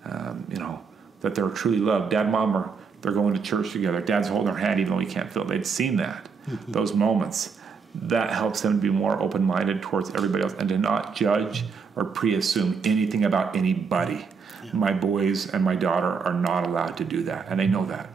Um, you know that they're truly loved. Dad and mom are they're going to church together. Dad's holding her hand even though he can't feel it. They'd seen that mm-hmm. those moments. That helps them to be more open minded towards everybody else and to not judge or pre assume anything about anybody. Yeah. My boys and my daughter are not allowed to do that, and they know that.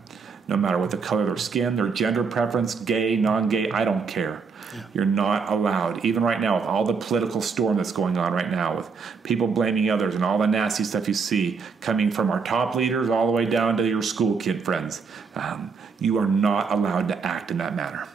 No matter what the color of their skin, their gender preference, gay, non gay, I don't care. Yeah. You're not allowed, even right now, with all the political storm that's going on right now, with people blaming others and all the nasty stuff you see coming from our top leaders all the way down to your school kid friends. Um, you are not allowed to act in that manner.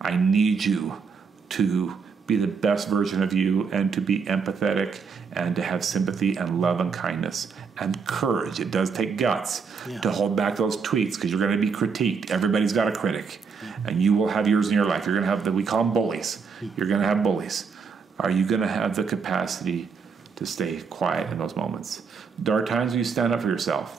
I need you to be the best version of you and to be empathetic and to have sympathy and love and kindness and courage. It does take guts yeah. to hold back those tweets because you're going to be critiqued. Everybody's got a critic, and you will have yours in your life. You're going to have the we call them bullies. You're going to have bullies. Are you going to have the capacity to stay quiet in those moments? There are times when you stand up for yourself.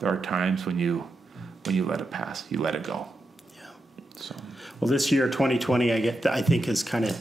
There are times when you when you let it pass. You let it go. Yeah. So. Well, this year, 2020, I get I think has kind of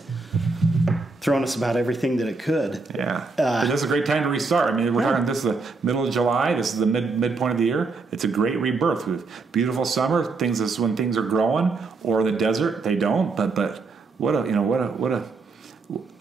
thrown us about everything that it could. Yeah, uh, this is a great time to restart. I mean, we're yeah. talking. This is the middle of July. This is the mid midpoint of the year. It's a great rebirth with beautiful summer. Things this is when things are growing, or the desert they don't. But but what a you know what a what a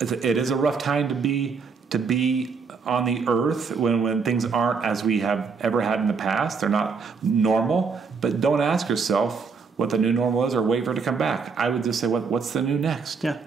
it is a rough time to be to be on the earth when, when things aren't as we have ever had in the past. They're not normal. But don't ask yourself what the new normal is or wait for it to come back. I would just say, what, what's the new next? Yeah.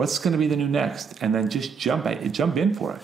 What's going to be the new next? And then just jump at, jump in for it.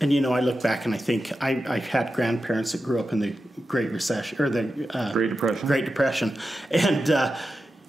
And you know, I look back and I think I, I had grandparents that grew up in the Great Recession or the uh, Great Depression. Great Depression, and uh,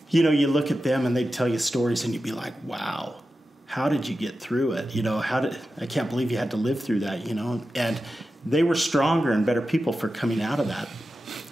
you know, you look at them and they'd tell you stories, and you'd be like, "Wow, how did you get through it? You know, how did I can't believe you had to live through that? You know, and they were stronger and better people for coming out of that.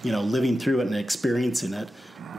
You know, living through it and experiencing it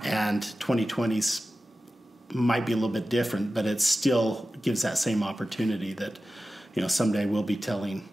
and 2020's might be a little bit different, but it still gives that same opportunity that you know someday we'll be telling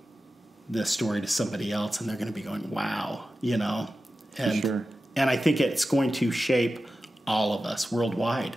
this story to somebody else, and they're going to be going, "Wow," you know, and sure. and I think it's going to shape all of us worldwide.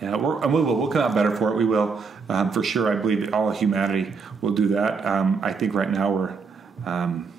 Yeah, we're, and we will. We'll come out better for it. We will, um, for sure. I believe all of humanity will do that. Um, I think right now we're um,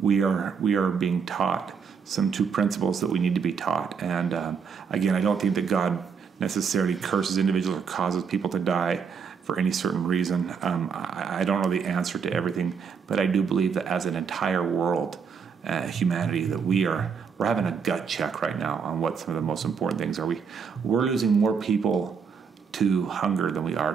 we are we are being taught some two principles that we need to be taught. And um, again, I don't think that God necessarily curses individuals or causes people to die for any certain reason. Um, I, I, don't know the answer to everything, but I do believe that as an entire world, uh, humanity, that we are we're having a gut check right now on what some of the most important things are. We we're losing more people to hunger than we are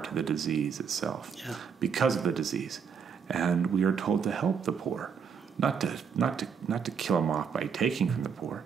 to the disease itself yeah. because of the disease, and we are told to help the poor not to not to not to kill them off by taking from the poor.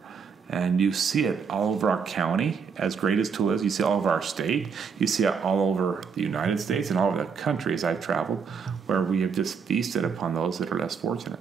And you see it all over our county, as great as Tooele is. You see all over our state. You see it all over the United States and all over the country as I've traveled, where we have just feasted upon those that are less fortunate.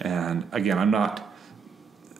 And again, I'm not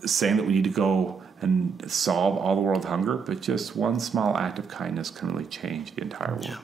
saying that we need to go and solve all the world hunger, but just one small act of kindness can really change the entire world. Yeah.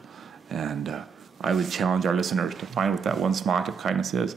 And uh, I would challenge our listeners to find what that one small act of kindness is.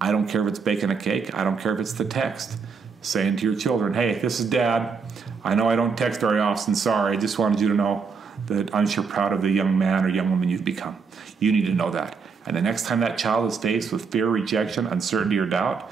I don't care if it's baking a cake. I don't care if it's the text saying to your children, hey, this is dad. I know I don't text very often. Sorry. I just wanted you to know that I'm sure proud of the young man or young woman you've become. You need to know that. And the next time that child is faced with fear, rejection, uncertainty, or doubt,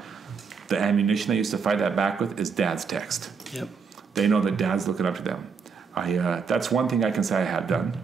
the ammunition they used to fight that back with is dad's text. Yep. They know that dad's looking up to them. I, uh, that's one thing I can say I had done.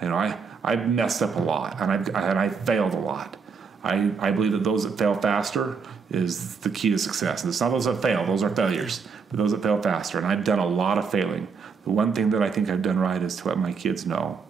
You know, I, I've messed up a lot and I've, and I failed a lot. I, I believe that those that fail faster is the key to success. And it's not those that fail, those are failures, but those that fail faster. And I've done a lot of failing. The one thing that I think I've done right is to let my kids know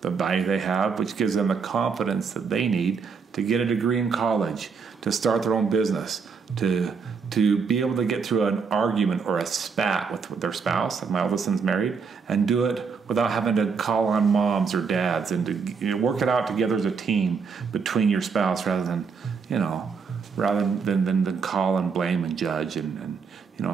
the value they have, which gives them the confidence that they need to get a degree in college, to start their own business, to to be able to get through an argument or a spat with, with their spouse, like my oldest son's married, and do it without having to call on moms or dads and to you know, work it out together as a team between your spouse rather than, you know, rather than, than, than call and blame and judge and, and you know,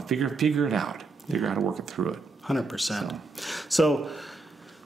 figure, figure it out, figure out how to work it through it. 100%. So, so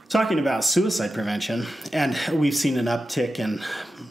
talking about suicide prevention, and we've seen an uptick in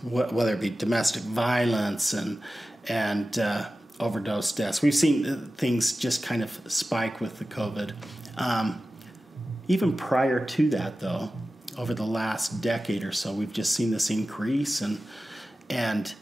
whether it be domestic violence and, and, uh, overdose deaths. We've seen uh, things just kind of spike with the COVID. Um, even prior to that, though, over the last decade or so, we've just seen this increase, and and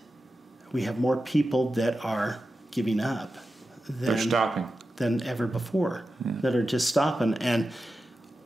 we have more people that are giving up. Than, They're stopping than ever before. Yeah. That are just stopping. And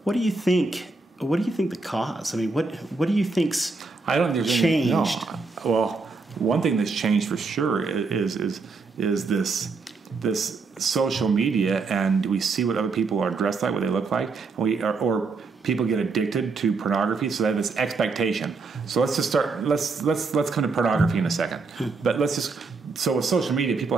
what do you think? What do you think the cause? I mean, what what do you think's I don't think changed? Any, no. Well, one thing that's changed for sure is is is this this social media and we see what other people are dressed like, what they look like, and we are, or people get addicted to pornography, so they have this expectation. So let's just start. Let's let's let's come to pornography in a second. But let's just so with social media, people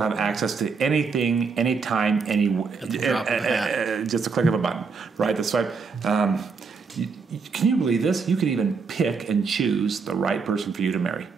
have access to anything, anytime, any uh, uh, just a click of a button, right? The swipe. Um, you, can you believe this? You can even pick and choose the right person for you to marry.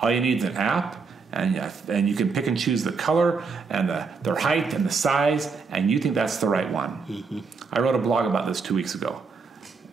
All you need is an app and and you can pick and choose the color and the their height and the size, and you think that's the right one. Mm-hmm. I wrote a blog about this two weeks ago.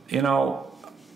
You know,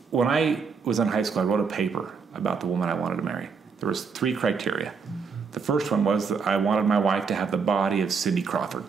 when I was in high school, I wrote a paper about the woman I wanted to marry. There was three criteria. The first one was that I wanted my wife to have the body of Cindy Crawford.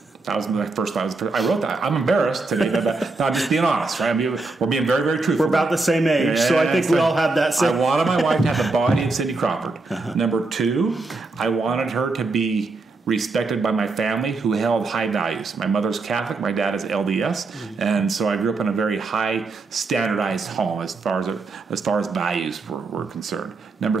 That was my first. I, was, I wrote that. I'm embarrassed today, but no, I'm just being honest, right? Being, we're being very, very truthful. We're about the same age, yeah, so I think we all have that same. I wanted my wife to have the body of Cindy Crawford. Uh-huh. Number two, I wanted her to be respected by my family who held high values. My mother's Catholic, my dad is LDS, mm-hmm. and so I grew up in a very high standardized home as far as as far as values were, were concerned. Number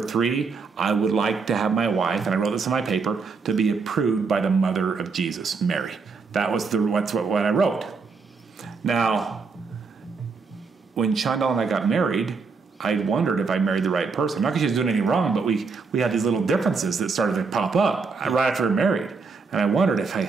three, I would like to have my wife, and I wrote this in my paper, to be approved by the mother of Jesus, Mary. That was the what's what, what I wrote. Now, when Shondell and I got married, I wondered if I married the right person. Not because she was doing anything wrong, but we we had these little differences that started to pop up right after we were married, and I wondered if I,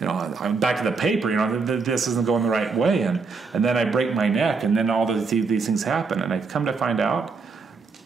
you know, I'm back to the paper. You know, this isn't going the right way, and and then I break my neck, and then all these these things happen, and I've come to find out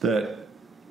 that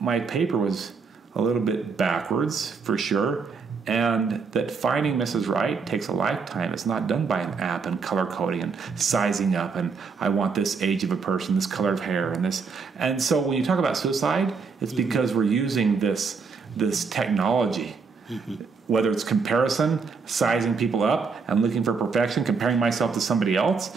my paper was a little bit backwards for sure and that finding Mrs. Right takes a lifetime. It's not done by an app and color coding and sizing up and I want this age of a person, this color of hair, and this. And so when you talk about suicide, it's mm-hmm. because we're using this this technology. Mm-hmm. Whether it's comparison, sizing people up, and looking for perfection, comparing myself to somebody else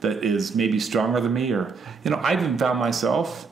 that is maybe stronger than me, or you know, I've even found myself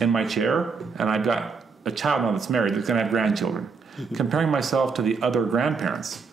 in my chair, and I've got a child now that's married that's going to have grandchildren, comparing myself to the other grandparents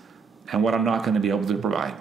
and what I'm not going to be able to provide.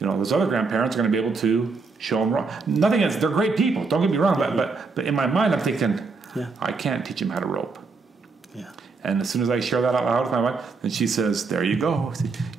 You know, those other grandparents are going to be able to show them wrong. Nothing is, they're great people, don't get me wrong, but, but, but in my mind, I'm thinking, yeah. I can't teach them how to rope. Yeah. And as soon as I share that out loud with my wife, then she says, There you go.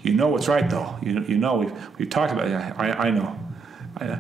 You know what's right, though. You, you know, we've, we've talked about it. I, I know. I,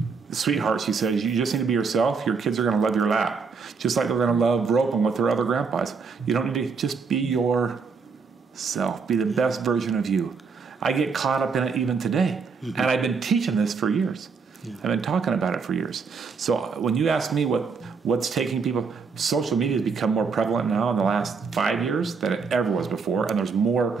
sweetheart, she says, you just need to be yourself. Your kids are going to love your lap just like they're going to love roping with their other grandpas. You don't need to just be yourself, be the best version of you. I get caught up in it even today, mm-hmm. and I've been teaching this for years. Yeah. I've been talking about it for years. So when you ask me what what's taking people, social media has become more prevalent now in the last five years than it ever was before, and there's more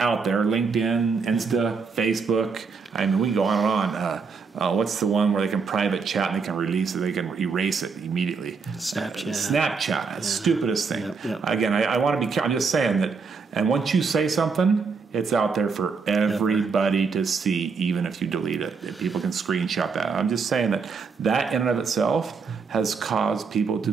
out there: LinkedIn, Insta, Facebook. I mean, we go on and on. Uh, uh, what's the one where they can private chat and they can release it, they can erase it immediately? Snapchat. Uh, Snapchat, yeah. stupidest thing. Yep, yep. Again, I, I want to be. I'm just saying that, and once you say something, it's out there for everybody to see, even if you delete it. People can screenshot that. I'm just saying that that in and of itself has caused people to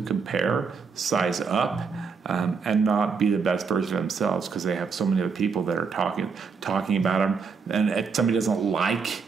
compare, size up, um, and not be the best version of themselves because they have so many other people that are talking talking about them, and if somebody doesn't like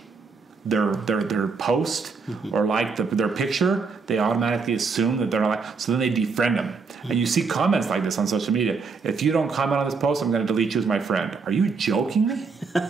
their their their post mm-hmm. or like the, their picture, they automatically assume that they're not like. So then they defriend them, mm-hmm. and you see comments like this on social media. If you don't comment on this post, I'm going to delete you as my friend. Are you joking me?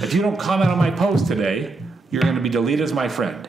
if you don't comment on my post today, you're going to be deleted as my friend.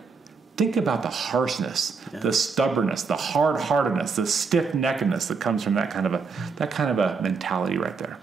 think about the harshness, yeah. the stubbornness, the hard heartedness, the stiff neckedness that comes from that kind of a that kind of a mentality right there.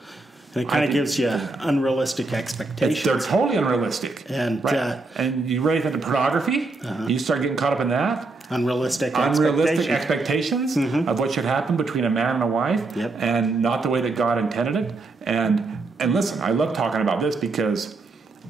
It kind of gives you unrealistic expectations. They're totally unrealistic. And right. uh, and you raise that to pornography, uh-huh. you start getting caught up in that. Unrealistic unrealistic expectations, expectations mm-hmm. of what should happen between a man and a wife, yep. and not the way that God intended it. And and listen, I love talking about this because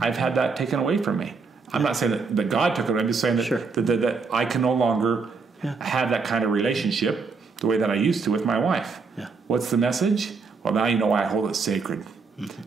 I've had that taken away from me. I'm not saying that, that God took it. I'm just saying that, sure. that, that, that, I can no longer yeah. have that kind of relationship the way that I used to with my wife. Yeah. What's the message? Well, now you know why I hold it sacred.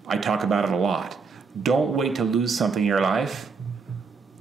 I talk about it a lot. Don't wait to lose something in your life,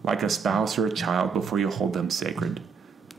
like a spouse or a child, before you hold them sacred.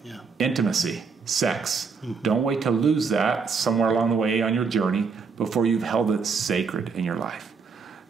Yeah. Intimacy, sex. Mm-hmm. Don't wait to lose that somewhere along the way on your journey before you've held it sacred in your life.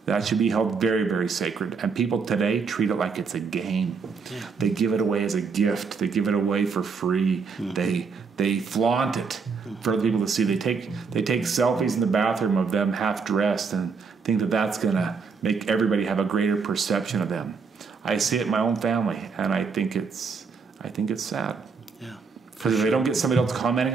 That should be held very, very sacred. And people today treat it like it's a game. Yeah. They give it away as a gift. They give it away for free. Mm-hmm. They they flaunt it for other people to see. They take they take selfies in the bathroom of them half dressed and think that that's gonna make everybody have a greater perception of them. I see it in my own family, and I think it's I think it's sad. Yeah. Because if they don't get somebody else commenting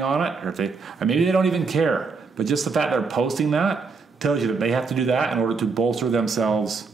on it, or if they, or maybe they don't even care, but just the fact they're posting that tells you that they have to do that in order to bolster themselves.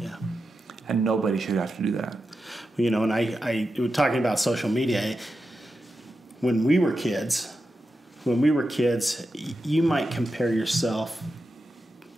Yeah. And nobody should have to do that. You know, and I, I was talking about social media. When we were kids, when we were kids, you might compare yourself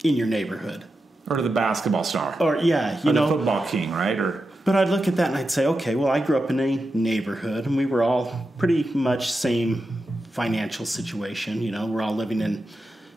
in your neighborhood. Or to the basketball star. Or, yeah, you or know. the football king, right? Or. But I'd look at that and I'd say, okay, well, I grew up in a neighborhood and we were all pretty much same financial situation. You know, we're all living in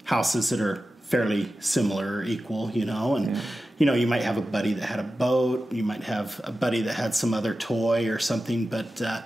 houses that are fairly similar or equal, you know, and yeah. you know, you might have a buddy that had a boat, you might have a buddy that had some other toy or something, but uh,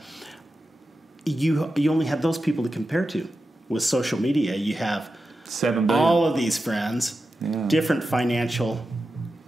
you you only have those people to compare to. With social media, you have seven billion. all of these friends, yeah. different financial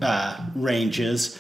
uh, ranges.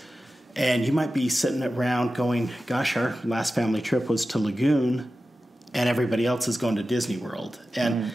And you might be sitting around going, "Gosh, our last family trip was to Lagoon, and everybody else is going to Disney World." And mm.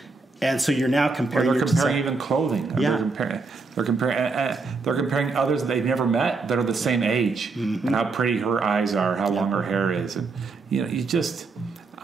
And so you're now comparing. Or they're comparing even clothing. Yeah. They're comparing. They're comparing. Uh, uh, they're comparing others that they've never met that are the same age, mm-hmm. and how pretty her eyes are, how long her hair is, and you know, you just.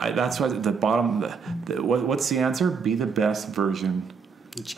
I, that's why the bottom. The, the, what, what's the answer? Be the best version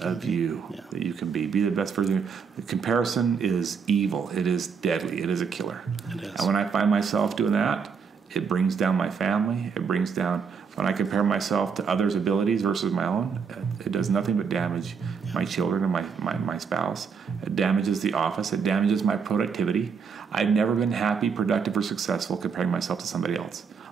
of you yeah. that you can be. Be the best version. The comparison is evil. It is deadly. It is a killer. It is. And when I find myself doing that, it brings down my family. It brings down when I compare myself to others' abilities versus my own, it does nothing but damage yeah. my children and my, my, my spouse. It damages the office. It damages my productivity. I've never been happy, productive, or successful comparing myself to somebody else.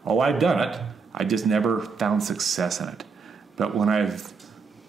Oh, I've done it. I just never found success in it. But when I've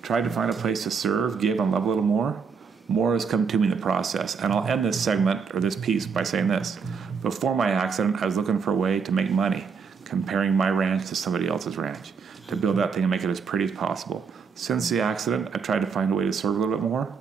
tried to find a place to serve, give, and love a little more, more has come to me in the process. And I'll end this segment or this piece by saying this. Before my accident, I was looking for a way to make money comparing my ranch to somebody else's ranch to build that thing and make it as pretty as possible. Since the accident, I've tried to find a way to serve a little bit more,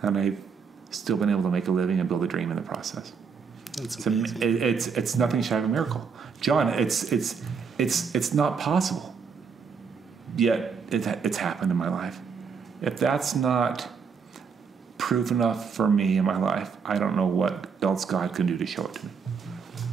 and I've still been able to make a living and build a dream in the process. It's, it's, it's nothing shy of a miracle, John. It's it's it's it's not possible. Yet it, it's happened in my life. If that's not proof enough for me in my life, I don't know what else God can do to show it to me.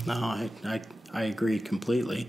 No, I, I I agree completely.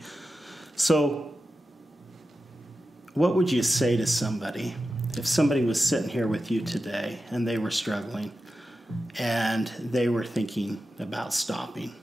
So, what would you say to somebody if somebody was sitting here with you today and they were struggling and they were thinking about stopping?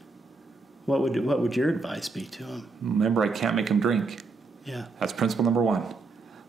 What would what would your advice be to them? Remember, I can't make them drink. Yeah, that's principle number one.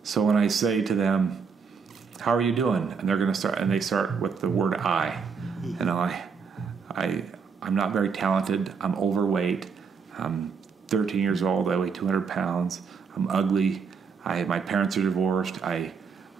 So when I say to them, "How are you doing?" and they're going to start, and they start with the word "I," mm-hmm. and I, I, I'm not very talented. I'm overweight. I'm 13 years old. I weigh 200 pounds. I'm ugly. I, my parents are divorced. I,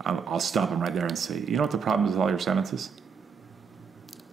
I'll stop them right there and say, you know what the problem is with all your sentences?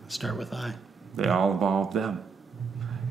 Start with I. They all involve them.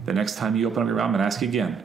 The next time you open up your mouth, I'm going to ask you again.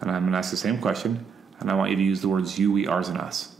And I'm going to ask the same question. And I want you to use the words you, we, ours, and us.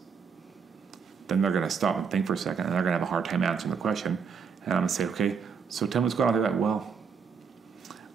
Then they're going to stop and think for a second. And they're going to have a hard time answering the question. And I'm going to say, okay, so tell me what's going on. They're like, well,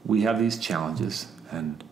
we have these challenges. And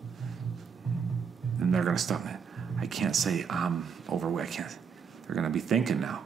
and they're going to stop me. I can't say I'm overweight. I can't. They're going to be thinking now.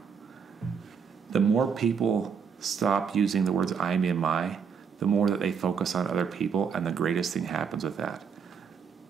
The more people stop using the words I, me, and my, the more that they focus on other people, and the greatest thing happens with that.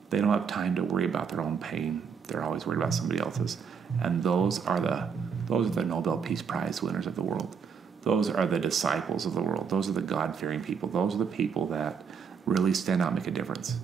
They don't have time to worry about their own pain. They're always worried about somebody else's. And those are the those are the Nobel Peace Prize winners of the world. Those are the disciples of the world. Those are the God fearing people. Those are the people that really stand out and make a difference.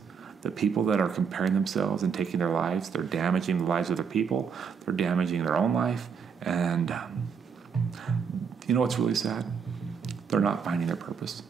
The people that are comparing themselves and taking their lives, they're damaging the lives of other people, they're damaging their own life. And um, you know what's really sad? They're not finding their purpose.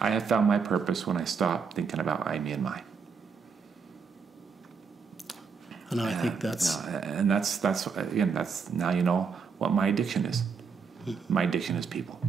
I have found my purpose when I stopped thinking about I, me, and my. And I think that's and that's that's again that's now you know what my addiction is. Hmm. My addiction is people.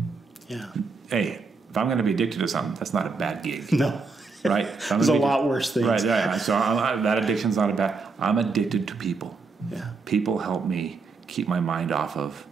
yeah. Hey, if I'm going to be addicted to something, that's not a bad gig, No. right? There's a lot worse things. Right, yeah. So I, I, that addiction's not a bad. I'm addicted to people. Yeah. People help me keep my mind off of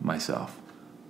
myself,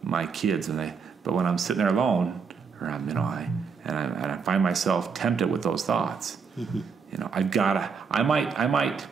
my kids, and they. But when I'm sitting there alone, you know, I and I, and I find myself tempted with those thoughts. Mm-hmm. You know, I've gotta. I might. I might.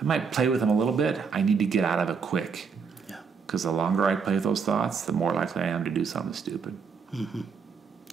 I might play with them a little bit. I need to get out of it quick. Yeah. Because the longer I play with those thoughts, the more likely I am to do something stupid. Mm-hmm.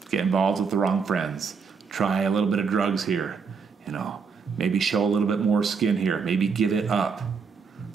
Get involved with the wrong friends. Try a little bit of drugs here. You know, maybe show a little bit more skin here. Maybe give it up.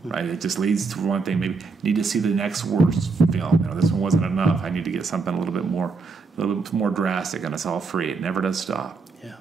Right? It just leads to one thing. Maybe need to see the next worst film. You know, this one wasn't enough. I need to get something a little bit more, a little bit more drastic, and it's all free. It never does stop. Yeah.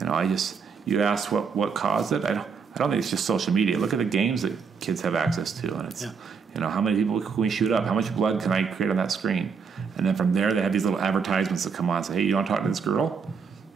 You know, I just you asked what what caused it. I don't I don't think it's just social media. Look at the games that kids have access to, and it's Yeah. you know how many people can we shoot up? How much blood can I create on that screen? And then from there, they have these little advertisements that come on. and Say, hey, you want to talk to this girl?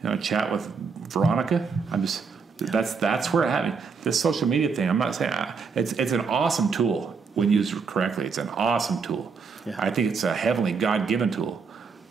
You know, chat with Veronica. I'm just that's that's where I happened. This social media thing. I'm not saying it's it's an awesome tool when used correctly. It's an awesome tool. Yeah. I think it's a heavenly God given tool.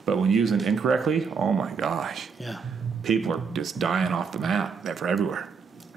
But when used incorrectly, oh my gosh Yeah. people are just dying off the map. They're everywhere.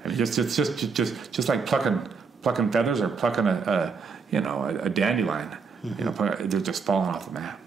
I mean, just just just just just, just like plucking plucking feathers or plucking a, a you know a, a dandelion. Mm-hmm. You know, they're just falling off the map.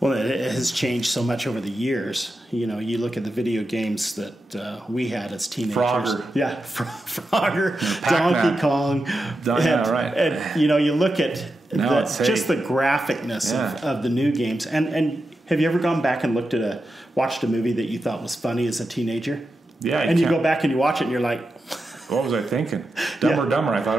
Well, it has changed so much over the years. You know, you look at the video games that uh, we had as teenagers. Frogger. Yeah, Fro- Frogger, Donkey Kong. Don- yeah, right. And, you know, you look at the, just the graphicness of, Yeah. of the new games. And, and have you ever gone back and looked at a, watched a movie that you thought was funny as a teenager? Yeah, And you go back and you watch it and you're like, What was I thinking? Dumber, Yeah. dumber. I thought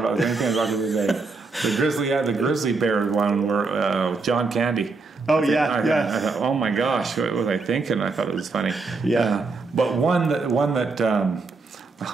about the same thing I was watching today. The grizzly, yeah, the grizzly bear one where uh, John Candy. Oh, I think- yeah, I, yeah. I thought, oh my gosh, what was I thinking? I thought it was funny. Yeah. Uh, but one that one that um,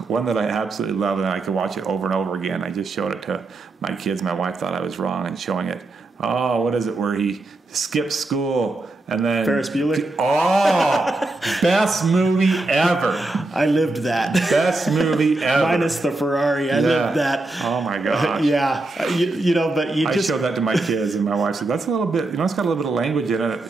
one that I absolutely love and I could watch it over and over again. I just showed it to my kids. My wife thought I was wrong in showing it. Oh, what is it? Where he skips school and then Ferris Bueller? Oh, best movie ever! I lived that. Best movie ever. Minus the Ferrari. I Yeah. lived that. Oh my gosh. Yeah. You, you know, but you I just. showed that to my kids, and my wife said, "That's a little bit, you know, it's got a little bit of language in it,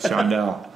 Shondell."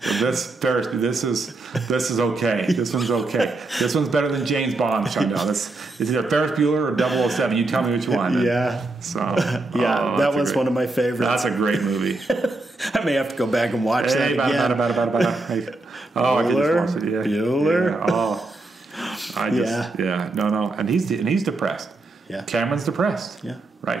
This Ferris, this is this is okay. This one's okay. This one's better than James Bond, Shondell. This is either Ferris Bueller or 007. You tell me which one. Yeah. So Yeah, oh, that was great- one of my favorites. That's a great movie. I may have to go back and watch that hey, bada, again. bada, bada, bada, bada. Hey. Oh, I can just watch it. Yeah. Bueller. Yeah. Oh, I just Yeah. yeah. No, no, and he's and he's depressed. Yeah. Cameron's depressed. Yeah. Right.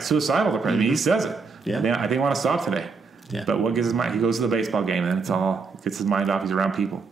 Suicidal depression. I mean, he mm-hmm. says it. Yeah. I think, I think I want to stop today. Yeah. But what gets his mind? He goes to the baseball game, and it's all gets his mind off. He's around people.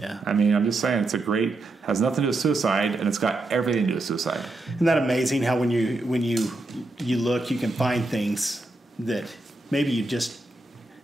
Yeah. I mean, I'm just saying, it's a great has nothing to do with suicide, and it's got everything to do with suicide. Isn't that amazing how when you when you you look, you can find things that maybe you just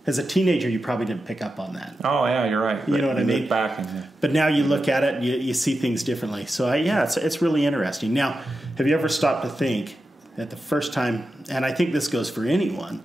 as a teenager you probably didn't pick up on that. Oh yeah, you're right. You know what I mean? Back and yeah. But now you look at it, and you, you see things differently. So I, yeah, it's it's really interesting. Now, have you ever stopped to think at the first time? And I think this goes for anyone.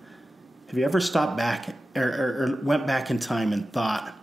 Have you ever stopped back or, or, or went back in time and thought,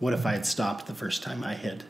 "What if I had stopped the first time I had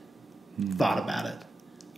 hmm. thought about it?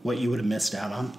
What you would have missed out on?"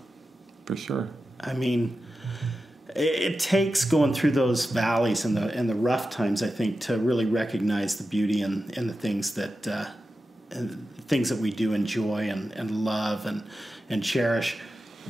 for sure. I mean, it, takes going through those valleys and the and the rough times, I think, to really recognize the beauty and in the things that uh, and things that we do enjoy and, and love and and cherish.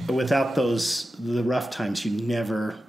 But without those the rough times, you never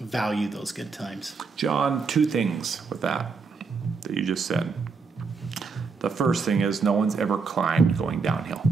value those good times. John, two things with that that you just said. The first thing is no one's ever climbed going downhill.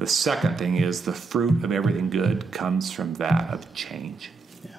The second thing is the fruit of everything good comes from that of change. Yeah,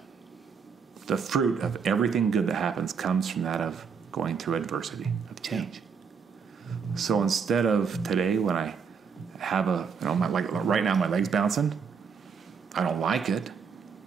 The fruit of everything good that happens comes from that of going through adversity, of change. So instead of today when I have a you know my like right now my legs bouncing, I don't like it,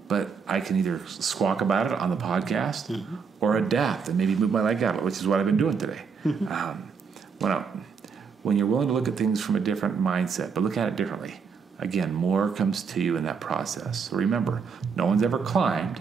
but I can either squawk about it on the podcast mm-hmm. or adapt and maybe move my leg out, which is what I've been doing today. Mm-hmm. Um, when I, when you're willing to look at things from a different mindset, but look at it differently, again, more comes to you in that process. So remember, no one's ever climbed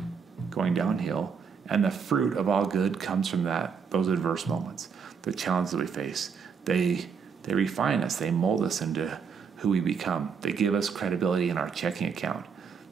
going downhill, and the fruit of all good comes from that those adverse moments, the challenges that we face. They they refine us, they mold us into who we become. They give us credibility in our checking account.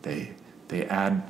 They they add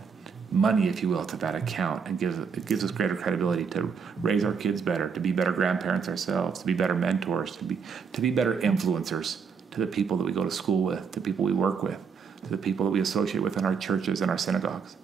money, if you will, to that account and gives it gives us greater credibility to raise our kids better, to be better grandparents ourselves, to be better mentors, to be to be better influencers to the people that we go to school with, to people we work with, to the people that we associate with in our churches and our synagogues.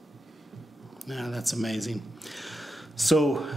Yeah, that's amazing. So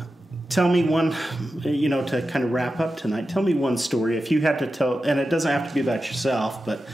tell me one, you know, to kind of wrap up tonight, tell me one story. If you had to tell, and it doesn't have to be about yourself, but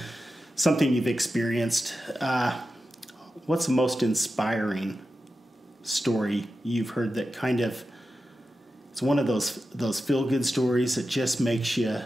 something you've experienced, uh, what's the most inspiring story you've heard that kind of, it's one of those, those feel good stories that just makes you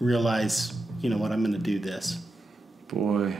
realize, you know what, I'm going to do this? Boy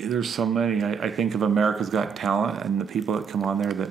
there's so many. I, I, think of America's Got Talent and the people that come on there that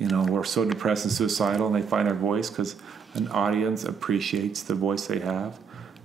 you know, we're so depressed and suicidal, and they find their voice because an audience appreciates the voice they have,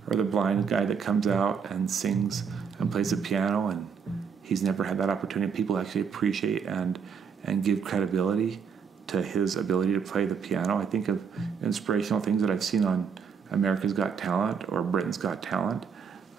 or the blind guy that comes out and sings and plays the piano, and he's never had that opportunity. People actually appreciate and and give credibility to his ability to play the piano. I think of inspirational things that I've seen on America's Got Talent or Britain's Got Talent.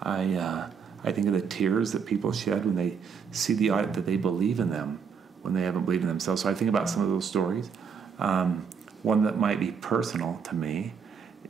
I uh, I think of the tears that people shed when they see the that they believe in them when they haven't believed in themselves. So I think about some of those stories. Um, one that might be personal to me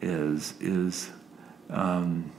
is is um,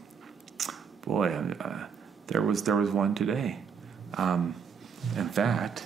boy, uh, there was there was one today. Um, in fact,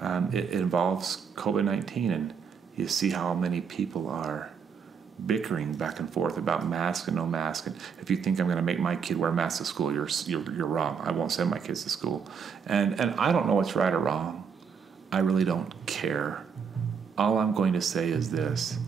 um, it, it, involves COVID nineteen, and you see how many people are bickering back and forth about mask and no mask. And if you think I'm going to make my kid wear a mask to school, you're, you're you're wrong. I won't send my kids to school, and and I don't know what's right or wrong. I really don't care. All I'm going to say is this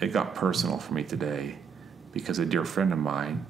it got personal for me today because a dear friend of mine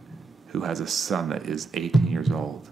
who has a son that is 18 years old.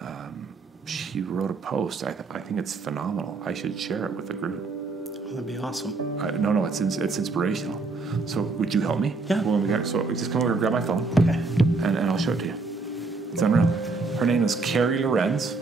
Um, she wrote a post. I, th- I think it's phenomenal. I should share it with the group. Oh, that'd be awesome. I, no, no, it's it's inspirational. So would you help me? Yeah. Well, we got, so just come over and grab my phone. Okay. And, and I'll show it to you. It's unreal. Her name is Carrie Lorenz,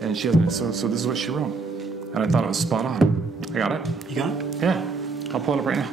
and she has so so this is what she wrote and I thought it was spot on. I got it. You got it? Yeah, I'll pull it up right now.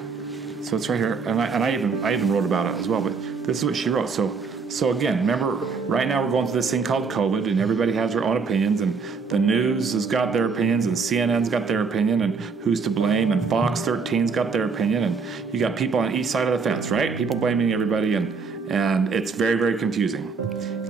So it's right here, and I, and I even I even wrote about it as well. But this is what she wrote. So so again, remember, right now we're going through this thing called COVID, and everybody has their own opinions, and the news has got their opinions, and CNN's got their opinion, and who's to blame, and Fox 13's got their opinion, and you got people on each side of the fence, right? People blaming everybody, and and it's very very confusing.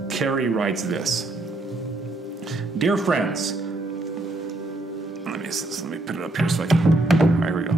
Carrie writes this. Dear friends, let me put it up here so I can. All right, here we go.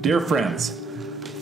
Dear friends,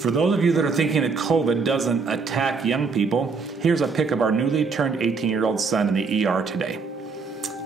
for those of you that are thinking that COVID doesn't attack young people, here's a pic of our newly turned 18 year old son in the ER today.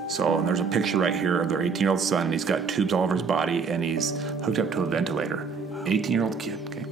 So and there's a picture right here of their 18 year old son, and he's got tubes all over his body, and he's hooked up to a ventilator. 18 year old kid, okay?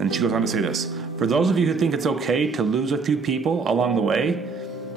And she goes on to say this For those of you who think it's okay to lose a few people along the way,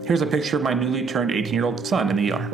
here's a picture of my newly turned 18 year old son in the ER.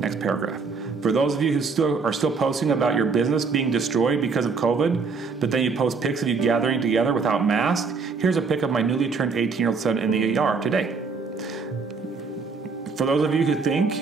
Next paragraph. For those of you who still are still posting about your business being destroyed because of COVID, but then you post pics of you gathering together without masks, here's a pic of my newly turned 18 year old son in the ER today. For those of you who think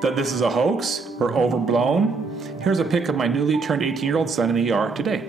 that this is a hoax or overblown, here's a pic of my newly turned 18 year old son in the ER today.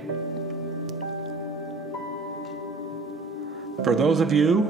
For those of you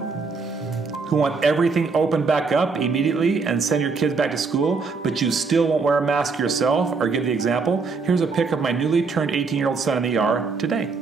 who want everything opened back up immediately and send your kids back to school, but you still won't wear a mask yourself or give the example, here's a pic of my newly turned 18 year old son in the ER today.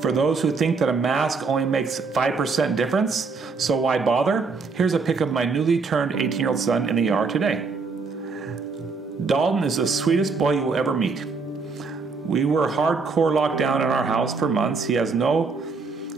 For those who think that a mask only makes 5% difference, so why bother? Here's a pic of my newly turned 18 year old son in the ER today. Dalton is the sweetest boy you will ever meet. We were hardcore locked down in our house for months. He has no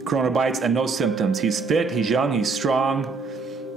coronavirus and no symptoms. He's fit, he's young, he's strong,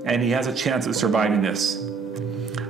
and he has a chance at surviving this.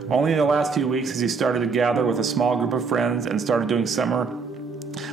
Only in the last few weeks has he started to gather with a small group of friends and started doing summer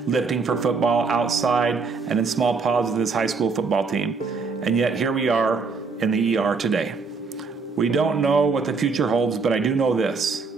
lifting for football outside, and in small pods with his high school football team. And yet here we are in the ER today. We don't know what the future holds, but I do know this.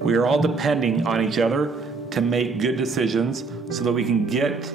We are all depending on each other to make good decisions so that we can get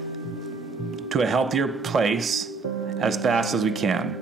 to a healthier place as fast as we can.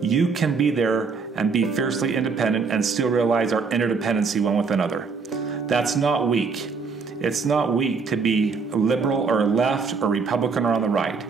You can be there and be fiercely independent and still realize our interdependency one with another. That's not weak. It's not weak to be liberal or left or Republican or on the right.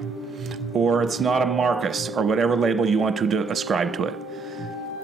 Or it's not a Marxist or whatever label you want to ascribe to it.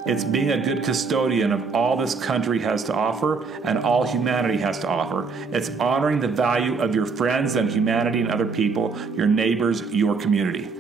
It's being a good custodian of all this country has to offer and all humanity has to offer. It's honoring the value of your friends and humanity and other people, your neighbors, your community.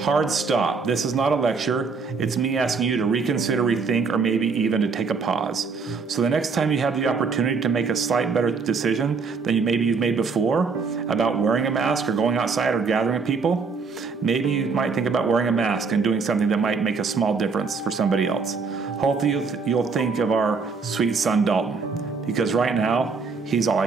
Hard stop. This is not a lecture. It's me asking you to reconsider, rethink, or maybe even to take a pause. So the next time you have the opportunity to make a slight better decision than you maybe you've made before about wearing a mask or going outside or gathering with people, maybe you might think about wearing a mask and doing something that might make a small difference for somebody else. Hopefully you'll think of our sweet son Dalton, because right now he's all I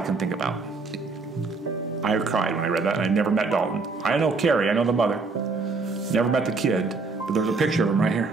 can think about. I cried when I read that, and I never met Dalton. I know Carrie, I know the mother. Never met the kid, but there's a picture of him right here.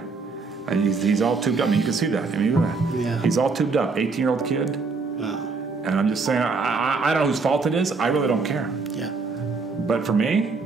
And he's, he's all tubed up. I mean, you can see that. I mean, look at that. Yeah. He's all tubed up, 18 year old kid. Wow. And I'm just saying, I, I, I don't know whose fault it is. I really don't care. Yeah. But for me,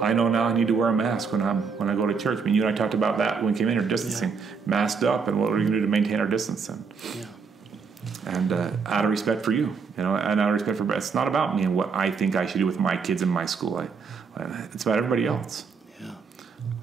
I know now I need to wear a mask when I'm when I go to church. I mean, you and I talked about that when we came in here, distancing, Yeah. masked up, and what are we're going to do to maintain our distance. And, Yeah. and uh, out of respect for you, you know, and out of respect for it's not about me and what I think I should do with my kids in my school. I, I, it's about everybody else. Yeah.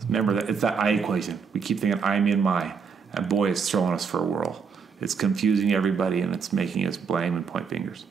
Remember that it's that I equation. We keep thinking I, me, and my, and boy, it's throwing us for a whirl. It's confusing everybody, and it's making us blame and point fingers.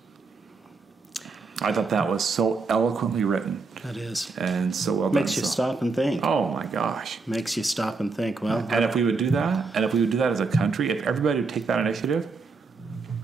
I thought that was so eloquently written That is. and so well Makes done. you So- stop and think. Oh my gosh! Makes you stop and think. Well, And if we would do that, and if we would do that as a country, if everybody would take that initiative,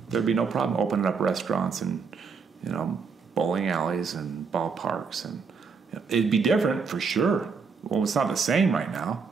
there'd be no problem opening up restaurants and you know bowling alleys and ballparks, and you know, it'd be different for sure. Well, it's not the same right now,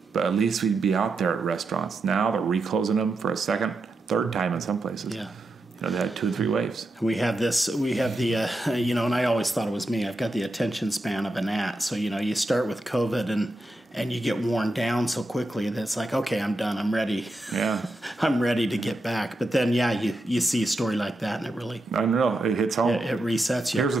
but at least we'd be out there at restaurants. Now they're reclosing them for a second, third time in some places. yeah. You know, they had two or three waves. We have this, we have the, uh, you know, and I always thought it was me. I've got the attention span of a gnat. So, you know, you start with COVID and, and you get worn down so quickly that it's like, okay, I'm done. I'm ready. Yeah, I'm ready to get back. But then, yeah, you, you see a story like that and it really, I know It hits home. it, it resets you. Here's the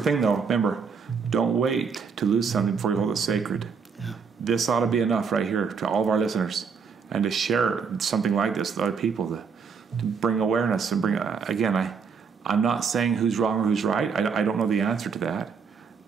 thing, though. Remember, don't wait to lose something before you hold it sacred. Yeah. This ought to be enough right here to all of our listeners, and to share something like this with other people to, to bring awareness and bring. Again, I, I'm not saying who's wrong or who's right. I, I don't know the answer to that,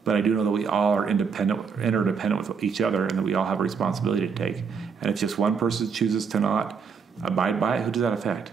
but I do know that we all are independent, interdependent with each other, and that we all have a responsibility to take. And if just one person chooses to not abide by it, who does that affect?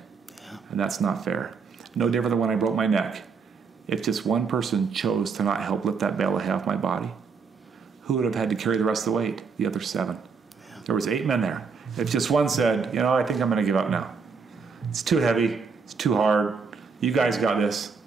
And that's not fair. No different than when I broke my neck. If just one person chose to not help lift that bale of hay off my body, who would have had to carry the rest of the weight? The other seven. There was eight men there. If just one said, you know, I think I'm going to give up now. It's too heavy. It's too hard. You guys got this.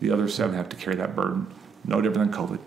The other seven have to carry that burden. No different than COVID.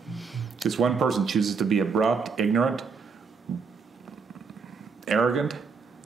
Just one person chooses to be abrupt, ignorant, arrogant.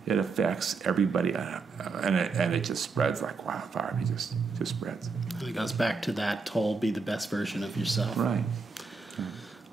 It affects everybody, uh, and it, and it just spreads like wildfire. It just just spreads. And it goes back to that whole be the best version of yourself. Right.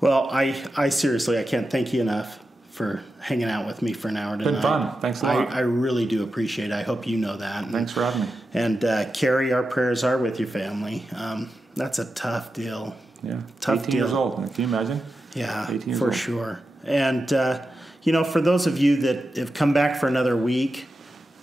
Well, I, I seriously, I can't thank you enough for hanging out with me for an hour tonight. Been fun. Thanks a I, lot. I really do appreciate it. I hope you know that. And- Thanks for having me. And uh, Carrie, our prayers are with your family. Um, that's a tough deal. Yeah. Tough 18 years old. Can you imagine? Yeah, 18 years for old. sure. And uh, you know, for those of you that have come back for another week,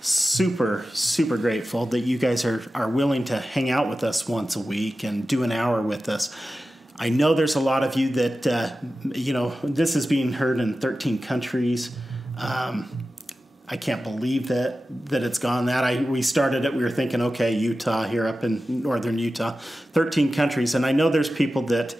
super super grateful that you guys are are willing to hang out with us once a week and do an hour with us. I know there's a lot of you that uh, you know this is being heard in 13 countries. Um, I can't believe that that it's gone that. I we started it. We were thinking, okay, Utah here up in northern Utah, 13 countries, and I know there's people that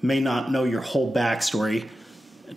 may not know your whole backstory.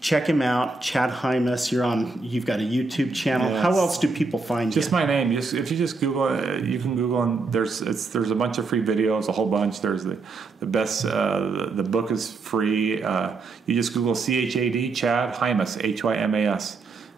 Check him out, Chad Hymas. You're on. You've got a YouTube channel. Yes. How else do people find Just you? Just my name. Just if you just Google, it, you can Google and there's it's there's a bunch of free videos, a whole bunch. There's the the best. Uh, the, the book is free. Uh, you just Google C H A D Chad Hymas H Y M A S.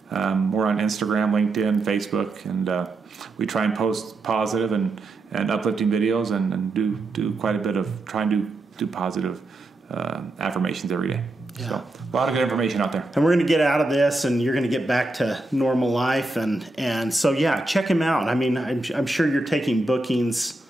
Um, we're on Instagram, LinkedIn, Facebook, and uh, we try and post positive and, and uplifting videos and, and do do quite a bit of try and do do positive uh, affirmations every day. Yeah. So a lot of good information out there. And we're going to get out of this, and you're going to get back to normal life, and and so yeah, check him out. I mean, I'm, I'm sure you're taking bookings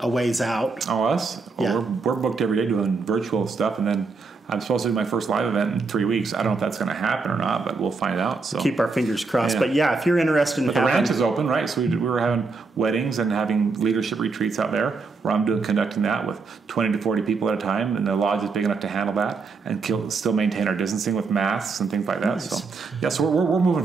a ways out. Oh, us? Oh, yeah. we're, we're booked every day doing virtual stuff, and then I'm supposed to do my first live event in three weeks. I don't know if that's going to happen or not, but we'll find out. So keep our fingers crossed. Yeah. But yeah, if you're interested in but having, the ranch is open, right? So we, we were having weddings and having leadership retreats out there where I'm doing conducting that with 20 to 40 people at a time, and the lodge is big enough to handle that and kill, still maintain our distancing with masks and things like that. Nice. So yeah, so we're, we're, we're, moving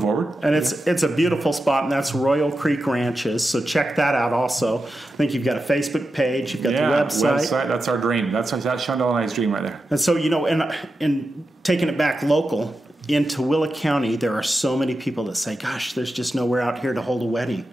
forward. And it's it's a beautiful spot, and that's Royal Creek Ranches. So check that out. Also, I think you've got a Facebook page, you've got yeah, the website. website. That's our dream. That's that's Shondell and I's dream right there. And so you know, and and taking it back local in Tooele County, there are so many people that say, "Gosh, there's just nowhere out here to hold a wedding."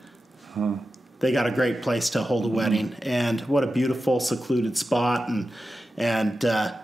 Huh they got a great place to hold a mm-hmm. wedding, and what a beautiful secluded spot, and and uh,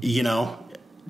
you know,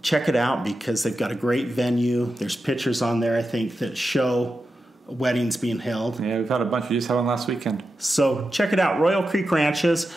check it out because they've got a great venue. There's pictures on there, I think, that show weddings being held. Yeah, we've had a bunch. We just had one last weekend. So check it out, Royal Creek Ranches,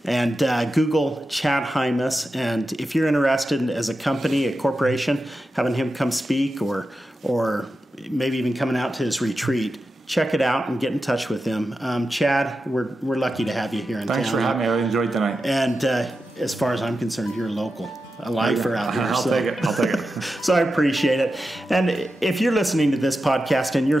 and uh, Google Chad Hymas. And if you're interested as a company, a corporation, having him come speak, or or maybe even coming out to his retreat check it out and get in touch with him. Um, Chad, we're, we're lucky to have you here in Thanks town. for having me. I enjoyed tonight. And uh, as far as I'm concerned, you're local, a lifer out here. I'll so. take it. I'll take it. so I appreciate it. And if you're listening to this podcast and you're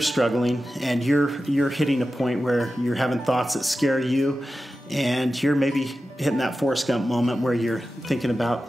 struggling and you're you're hitting a point where you're having thoughts that scare you, and you're maybe hitting that Forrest Gump moment where you're thinking about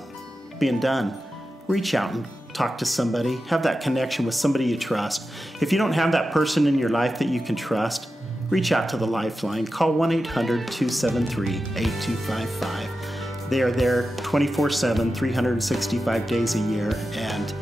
being done, reach out and talk to somebody, have that connection with somebody you trust. If you don't have that person in your life that you can trust, reach out to the Lifeline. Call 1 800 273 8255. They are there 24 7, 365 days a year, and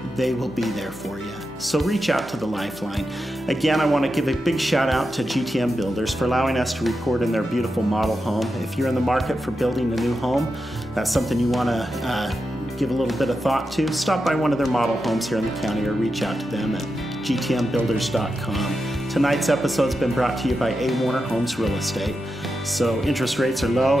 they will be there for you. So reach out to the Lifeline. Again, I want to give a big shout out to GTM Builders for allowing us to record in their beautiful model home. If you're in the market for building a new home, that's something you want to uh, give a little bit of thought to, stop by one of their model homes here in the county or reach out to them at gtmbuilders.com. Tonight's episode has been brought to you by A. Warner Homes Real Estate. So interest rates are low.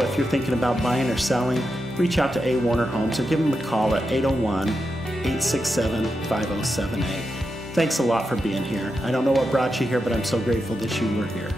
If you're thinking about buying or selling, reach out to A. Warner Homes or give them a call at 801 867 5078. Thanks a lot for being here. I don't know what brought you here, but I'm so grateful that you were here.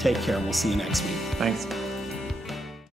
Take care. We'll see you next week. Thanks.